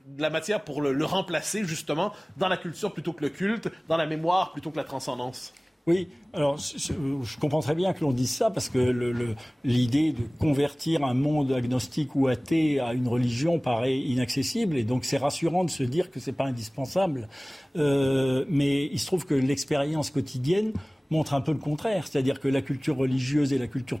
de la matière pour le, remplacer justement dans la culture plutôt que le culte, dans la mémoire plutôt que la transcendance. Oui, alors je, comprends très bien que l'on dise ça parce que l'idée de convertir un monde agnostique ou athée à une religion paraît inaccessible et donc c'est rassurant de se dire que ce n'est pas indispensable. Euh, mais il se trouve que l'expérience quotidienne montre un peu le contraire, c'est-à-dire que la culture religieuse et la culture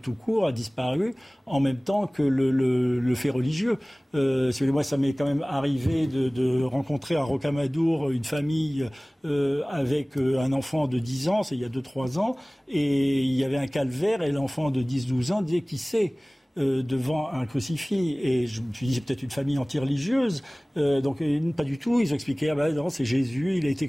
tout court a disparu en même temps que le, fait religieux. Euh, moi, ça m'est quand même arrivé de, rencontrer à Rocamadour une famille euh, avec euh, un enfant de 10 ans, c'est il y a 2-3 ans, et il y avait un calvaire et l'enfant de 10-12 ans disait qui sait euh, devant un crucifix. Et je me suis dit, c'est peut-être une famille anti-religieuse. Euh, donc, pas du tout. Ils ont expliqué, ah ben non, c'est Jésus, il a été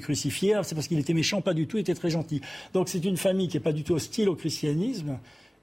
crucifié. C'est parce qu'il était méchant, pas du tout, il était très gentil. Donc, c'est une famille qui n'est pas du tout hostile au christianisme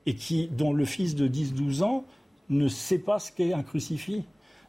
et qui, dont le fils de 10-12 ans ne sait pas ce qu'est un crucifix.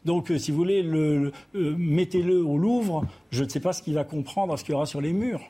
Donc, euh, si vous voulez, mettez-le au Louvre, je ne sais pas ce qu'il va comprendre, ce qu'il y aura sur les murs.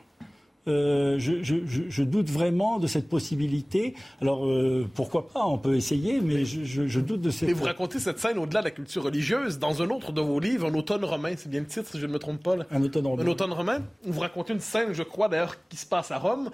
Euh, je, doute vraiment de cette possibilité. Alors, euh, pourquoi pas On peut essayer, mais je, doute de cette... Et vous racontez cette scène au-delà de la culture religieuse dans un autre de vos livres, Un automne romain, c'est bien le titre, si je ne me trompe pas. Un automne romain. Un automne romain. Vous racontez une scène, je crois, d'ailleurs, qui se passe à Rome.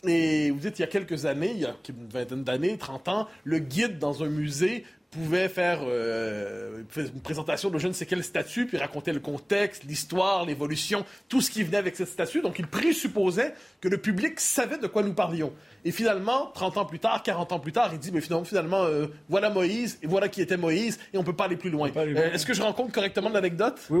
Et vous dites, il y a quelques années, il y a une vingtaine d'années, 30 ans, le guide dans un musée pouvait faire euh, une présentation de je ne sais quelle statue, puis raconter le contexte, l'histoire, l'évolution, tout ce qui venait avec cette statue. Donc il présupposait que le public savait de quoi nous parlions. Et finalement, 30 ans plus tard, 40 ans plus tard, il dit, mais finalement, finalement euh, voilà Moïse, et voilà qui était Moïse, et on peut pas aller plus loin. Euh, est-ce que je rencontre correctement l'anecdote? Oui,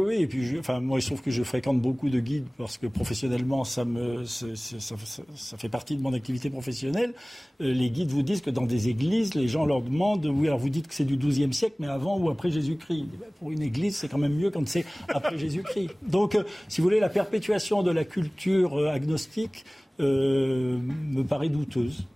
oui, et puis, enfin, moi, je trouve que je fréquente beaucoup de guides, parce que professionnellement, ça, me, ça, ça, fait partie de mon activité professionnelle. Euh, les guides vous disent que dans des églises, les gens leur demandent, oui, alors vous dites que c'est du XIIe siècle, mais avant ou après Jésus-Christ ben, Pour une église, c'est quand même mieux quand c'est après Jésus-Christ. Donc, si vous voulez, la perpétuation de la culture agnostique, euh, me paraît douteuse.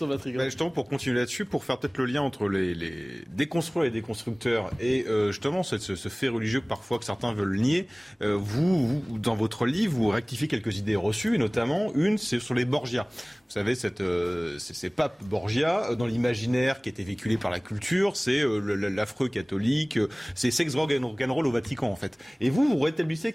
Ben, justement, pour continuer là-dessus, pour faire peut-être le lien entre les, les déconstruire et les déconstructeurs et euh, justement ce, ce, fait religieux parfois que certains veulent nier, euh, vous, dans votre livre, vous rectifiez quelques idées reçues, et notamment une, c'est sur les Borgia. Vous savez, cette, euh, ces, papes Borgia, euh, dans l'imaginaire qui était véhiculé par la culture, c'est euh, l'affreux catholique, c'est sex, drug and rock'n'roll au Vatican, en fait. Et vous, vous rétablissez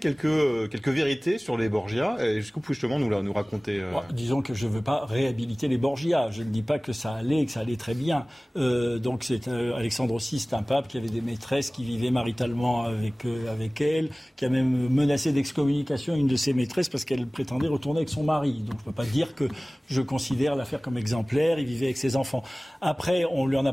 quelques, quelques vérités sur les Borgia. Est-ce que vous pouvez justement nous, nous raconter Disons que je ne veux pas réhabiliter les Borgia. Je ne dis pas que ça allait, que ça allait très bien. donc, c'est Alexandre VI, c'est un pape qui avait des maîtresses qui vivaient maritalement avec, avec elle, qui a même menacé d'excommunication une de ses maîtresses parce qu'elle prétendait retourner avec son mari. Donc, je ne peux pas dire que je considère l'affaire comme exemplaire. Il vivait avec ses enfants. Après, on lui en a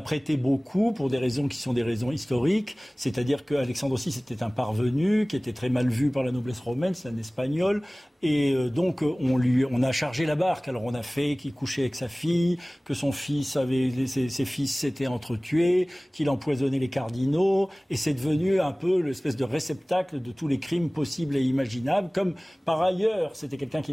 prêté beaucoup pour des raisons qui sont des raisons historiques. C'est-à-dire qu'Alexandre VI était un parvenu qui était très mal vu par la noblesse romaine. C'est un espagnol. Et euh, donc, on, lui, on a chargé la barque. Alors, on a fait qu'il couchait avec sa fille, que son fils avait, ses, fils s'étaient entretués, qu'il empoisonnait les cardinaux. Et c'est devenu un peu l'espèce de réceptacle de tous les crimes possibles et imaginables. Comme par ailleurs, c'était quelqu'un qui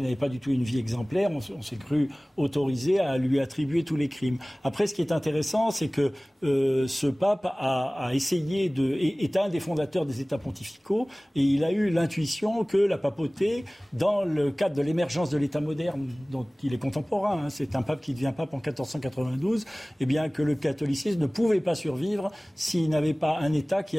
n'avait pas du tout une vie exemplaire. On s'est cru autorisé à lui attribuer tous les crimes. Après, ce qui est intéressant, c'est que euh, ce pape a, essayé de est, un des fondateurs des États pontificaux et il a eu l'intuition que la papauté, dans le cadre de l'émergence de l'État moderne dont il est contemporain, hein, c'est un pape qui devient pape en 1492, eh bien que le catholicisme ne pouvait pas survivre s'il n'avait pas un État qui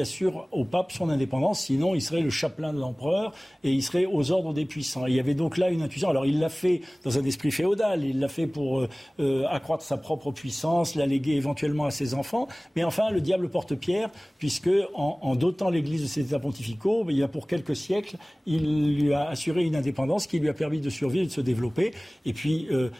assure au pape son indépendance, sinon il serait le chapelain de l'empereur et il serait aux ordres des puissants. il y avait donc là une intuition. Alors il l'a fait dans un esprit féodal, il fait pour euh, euh, accroître sa propre puissance, la léguer éventuellement à ses enfants. Mais enfin, le diable porte pierre, puisque en, dotant l'Église de ses états pontificaux, ben, il y a pour quelques siècles, il lui a assuré une indépendance qui lui a permis de survivre de se développer. Et puis, euh,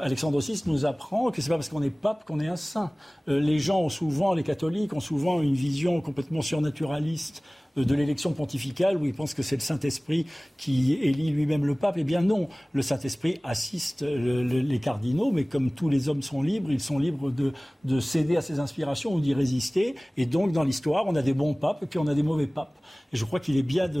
Alexandre VI nous apprend que c'est pas parce qu'on est pape qu'on est un saint. les gens ont souvent, les catholiques ont souvent une vision complètement surnaturaliste de l'élection pontificale où il pense que c'est le Saint-Esprit qui élit lui-même le pape. Eh bien non, le Saint-Esprit assiste les cardinaux, mais comme tous les hommes sont libres, ils sont libres de, de céder à ses inspirations ou d'y résister. Et donc dans l'histoire, on a des bons papes et puis on a des mauvais papes. Et je crois qu'il est bien de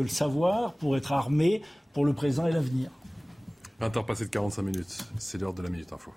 le savoir pour être armé pour le présent et l'avenir. 20h passé de 45 minutes, c'est l'heure de la Minute Info.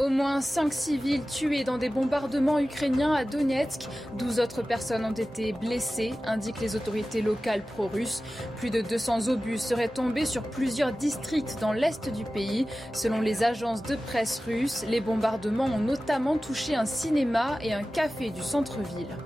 Au moins 5 civils tués dans des bombardements ukrainiens à Donetsk. 12 autres personnes ont été blessées, indiquent les autorités locales pro-russes. Plus de 200 obus seraient tombés sur plusieurs districts dans l'est du pays. Selon les agences de presse russes, les bombardements ont notamment touché un cinéma et un café du centre-ville.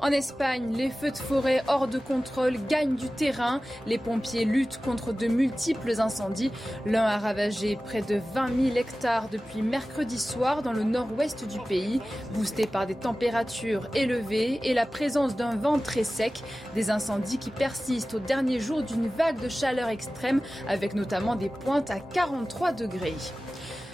En Espagne, les feux de forêt hors de contrôle gagnent du terrain. Les pompiers luttent contre de multiples incendies. L'un a ravagé près de 20 000 hectares depuis mercredi soir dans le nord-ouest du pays, boosté par des températures élevées et la présence d'un vent très sec. Des incendies qui persistent au dernier jour d'une vague de chaleur extrême, avec notamment des pointes à 43 degrés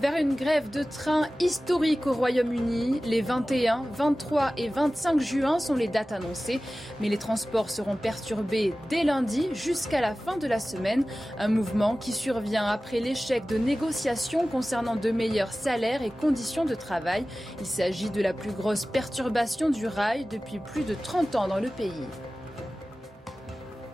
vers une grève de train historique au Royaume-Uni. Les 21, 23 et 25 juin sont les dates annoncées, mais les transports seront perturbés dès lundi jusqu'à la fin de la semaine. Un mouvement qui survient après l'échec de négociations concernant de meilleurs salaires et conditions de travail. Il s'agit de la plus grosse perturbation du rail depuis plus de 30 ans dans le pays.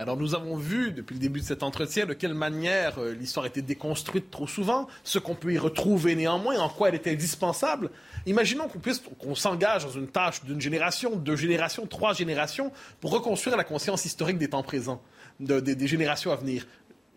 Alors nous avons vu depuis le début de cet entretien de quelle manière euh, l'histoire était déconstruite trop souvent, ce qu'on peut y retrouver néanmoins, en quoi elle était indispensable. Imaginons qu'on puisse qu'on s'engage dans une tâche d'une génération, deux générations, trois générations pour reconstruire la conscience historique des temps présents, des générations à venir.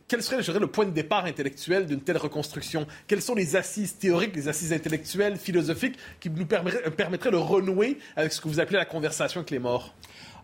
Quel serait, le point de départ intellectuel d'une telle reconstruction? Quelles sont les assises théoriques, les assises intellectuelles, philosophiques qui nous permettraient de renouer avec ce que vous appelez la conversation avec les morts?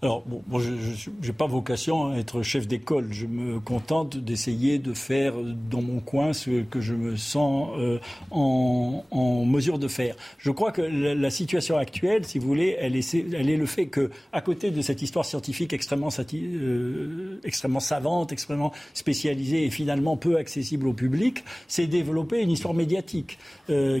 Alors, bon, je n'ai pas vocation à être chef d'école. Je me contente d'essayer de faire dans mon coin ce que je me sens euh, en, mesure de faire. Je crois que la, situation actuelle, si vous voulez, elle est, le fait que, à côté de cette histoire scientifique extrêmement, euh, extrêmement savante, extrêmement spécialisée et finalement peu accessible au public, s'est développée une histoire médiatique euh,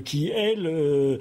qui, elle,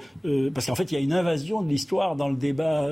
parce qu'en fait, il y a une invasion de l'histoire dans le débat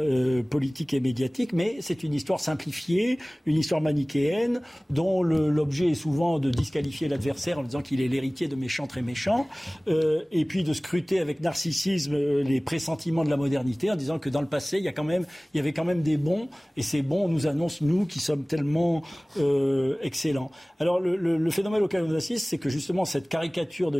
politique et médiatique, mais c'est une histoire simplifiée, une histoire manichéenne, dont l'objet est souvent de disqualifier l'adversaire en disant qu'il est l'héritier de méchants très méchants, euh, et puis de scruter avec narcissisme euh, les pressentiments de la modernité en disant que dans le passé, il y, a quand même, il y avait quand même des bons, et ces bons nous annoncent, nous, qui sommes tellement euh, excellents. Alors le, phénomène auquel on assiste, c'est que justement cette caricature de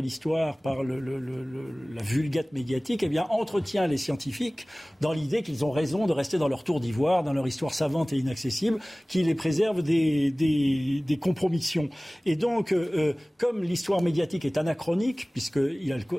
l'histoire par la vulgate médiatique eh bien, entretient les scientifiques dans l'idée qu'ils ont raison de rester dans leur tour d'ivoire, dans leur histoire savante et inaccessible qui les préserve des, des, compromissions. Et donc, euh, euh, comme l'histoire médiatique est anachronique, puisque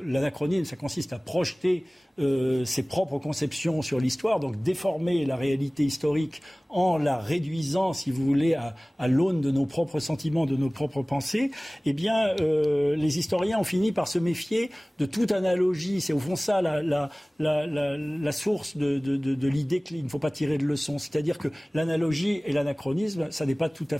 l'anachronisme, ça consiste à projeter euh, ses propres conceptions sur l'histoire, donc déformer la réalité historique en la réduisant, si vous voulez, à, l'aune de nos propres sentiments, de nos propres pensées, eh bien, euh, les historiens ont fini par se méfier de toute analogie. C'est au fond ça la, source de, l'idée qu'il ne faut pas tirer de leçons. C'est-à-dire que l'analogie et l'anachronisme, ça n'est pas tout à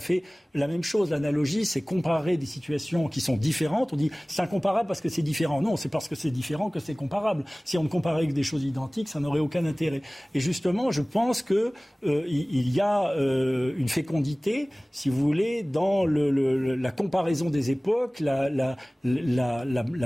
fait la même chose. L'analogie, c'est comparer des situations qui sont différentes. On dit c'est incomparable parce que c'est différent. Non, c'est parce que c'est différent que c'est comparable. Si on ne avec des choses identiques, ça n'aurait aucun intérêt. Et justement, je pense qu'il euh, il y a euh, une fécondité, si vous voulez, dans la comparaison des époques, la,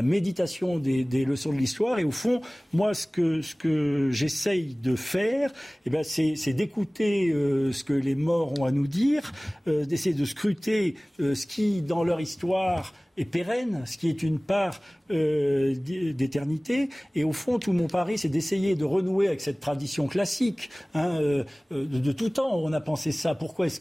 méditation des, leçons de l'histoire. Et au fond, moi, ce que, que j'essaye de faire, eh ben, c'est d'écouter euh, ce que les morts ont à nous dire, d'essayer de scruter ce qui, dans leur histoire, est pérenne, ce qui est une part euh, d'éternité. Et au fond, tout mon pari, c'est d'essayer de renouer avec cette tradition classique. Hein, euh, de, de, tout temps, on a pensé ça. Pourquoi est-ce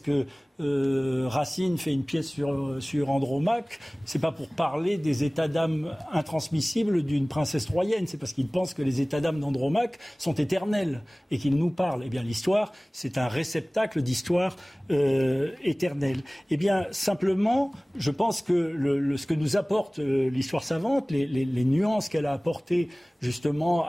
que euh, Racine fait une pièce sur, sur Andromaque, c'est pas pour parler des états d'âme intransmissibles d'une princesse troyenne, c'est parce qu'il pense que les états d'âme d'Andromaque sont éternels et qu'il nous parle. Eh bien, l'histoire, c'est un réceptacle d'histoire euh, éternelle. Eh bien, simplement, je pense que ce que nous apporte euh, l'histoire savante, les, nuances qu'elle a apportées justement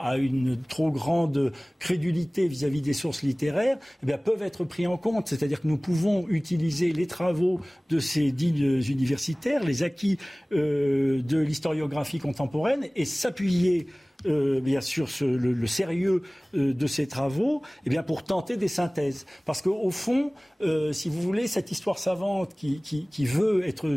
à une trop grande crédulité vis-à-vis des sources littéraires, eh peuvent être pris en compte. C'est-à-dire que nous pouvons utiliser les travaux de ces dignes universitaires, les acquis euh, de l'historiographie contemporaine et s'appuyer euh, bien sûr le, sérieux euh, de ces travaux, eh bien pour tenter des synthèses. Parce qu'au fond, euh, si vous voulez, cette histoire savante qui, veut être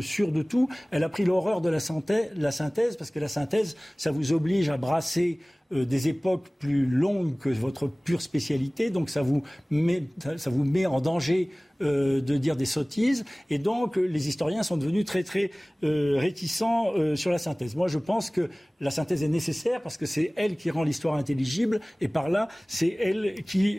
sûre de tout, elle a pris l'horreur de la synthèse, parce que la synthèse, ça vous oblige à brasser des époques plus longues que votre pure spécialité, donc ça vous met en danger de dire des sottises. Et donc, les historiens sont devenus très, très réticents sur la synthèse. Moi, je pense que la synthèse est nécessaire parce que c'est elle qui rend l'histoire intelligible et par là, c'est elle qui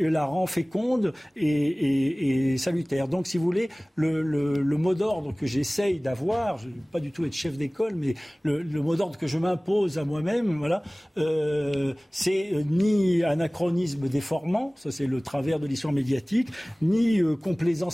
la rend féconde et, salutaire. Donc, si vous voulez, le, mot d'ordre que j'essaye d'avoir, je ne pas du tout être chef d'école, mais le, mot d'ordre que je m'impose à moi-même, voilà, euh, c'est ni anachronisme déformant, ça c'est le travers de l'histoire médiatique, ni euh,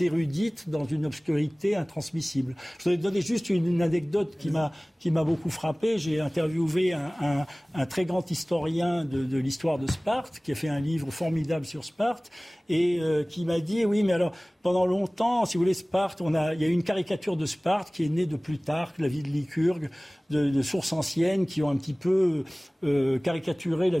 érudite dans une obscurité intransmissible. Je voudrais donner juste une, anecdote qui m'a qui m'a beaucoup frappé. J'ai interviewé un, très grand historien de, l'histoire de Sparte, qui a fait un livre formidable sur Sparte, et euh, qui m'a dit, oui, mais alors, pendant longtemps, si vous voulez, Sparte, il y a une caricature de Sparte qui est née de Plutarque, la vie de Lycurgue, de, sources anciennes qui ont un petit peu euh, caricaturé la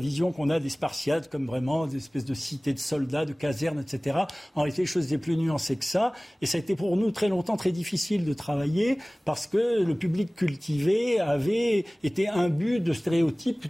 vision qu'on a des Spartiates comme vraiment des espèces de cités de soldats, de casernes, etc. En réalité, les choses étaient plus nuancées que ça. Et ça a été pour nous très longtemps très difficile de travailler parce que le public cultivé avait été imbu de stéréotypes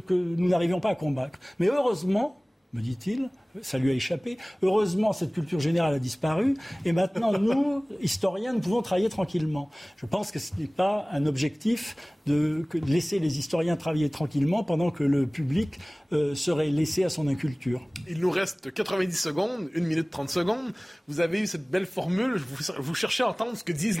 que nous n'arrivions pas à combattre. Mais heureusement, me dit-il, ça lui a échappé. Heureusement, cette culture générale a disparu. Et maintenant, nous, historiens, nous pouvons travailler tranquillement. Je pense que ce n'est pas un objectif de laisser les historiens travailler tranquillement pendant que le public euh, serait laissé à son inculture. Il nous reste 90 secondes, 1 minute 30 secondes. Vous avez eu cette belle formule. Vous, cherchez à entendre ce que disent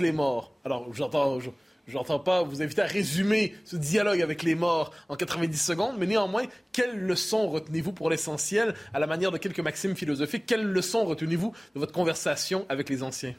les morts. Alors, j'entends je n'entends pas vous inviter à résumer ce dialogue avec les morts en 90 secondes, mais néanmoins, quelles leçons retenez-vous pour l'essentiel, à la manière de quelques maximes philosophiques, quelles leçons retenez-vous de votre conversation avec les anciens?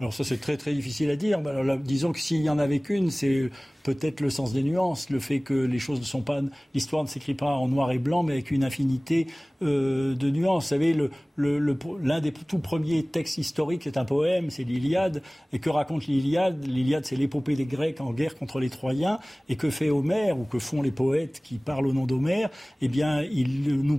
Alors ça c'est très très difficile à dire. disons que s'il y en avait qu'une, c'est peut-être le sens des nuances, le fait que les choses ne sont pas, l'histoire ne s'écrit pas en noir et blanc, mais avec une infinité euh, de nuances. Vous savez, l'un des tout premiers textes historiques est un poème, c'est l'Iliade. Et que raconte l'Iliade? L'Iliade, c'est l'épopée des Grecs en guerre contre les Troyens. Et que fait Homère, ou que font les poètes qui parlent au nom d'Homère? Eh bien, il nous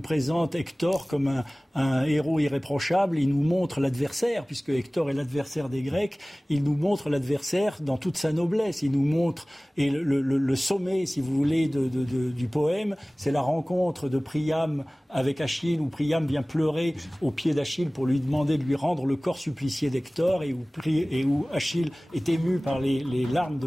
présente Hector comme un, un héros irréprochable. Il nous montre l'adversaire, puisque Hector est l'adversaire des Grecs. Il nous montre l'adversaire dans toute sa noblesse. Il nous montre et le, sommet, si vous voulez, du poème, c'est la rencontre de Priam avec Achille, où Priam vient pleurer au pied d'Achille pour lui demander de lui rendre le corps supplicié d'Hector, et où, et où Achille est ému par les, larmes de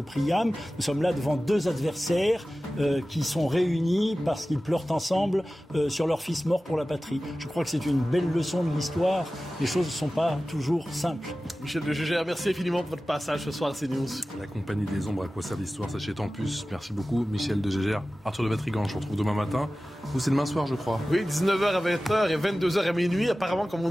Priam. Nous sommes là devant deux adversaires euh, qui sont réunis parce qu'ils pleurent ensemble euh, sur leur fils mort pour la patrie. Je crois que c'est une belle leçon de l'histoire. Les choses ne sont pas toujours simples. Michel de Gégère, merci infiniment pour votre passage ce soir à CNews. La compagnie des ombres, à quoi sert l'histoire Sachez en plus. Merci beaucoup, Michel de Gégère. Arthur de Vatrigan, je vous retrouve demain matin. Vous, c'est demain soir, je crois. 19h à 20h et 22h à minuit. Apparemment, comme on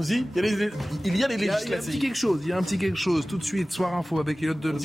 dit, il y a les, il y a les législatives. Il y a, un petit quelque chose, il y a un petit quelque chose. Tout de suite, soir info avec Elliot de, de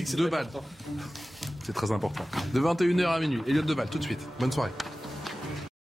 C'est très important. De 21h à minuit. Elliot Deval, tout de suite. Bonne soirée.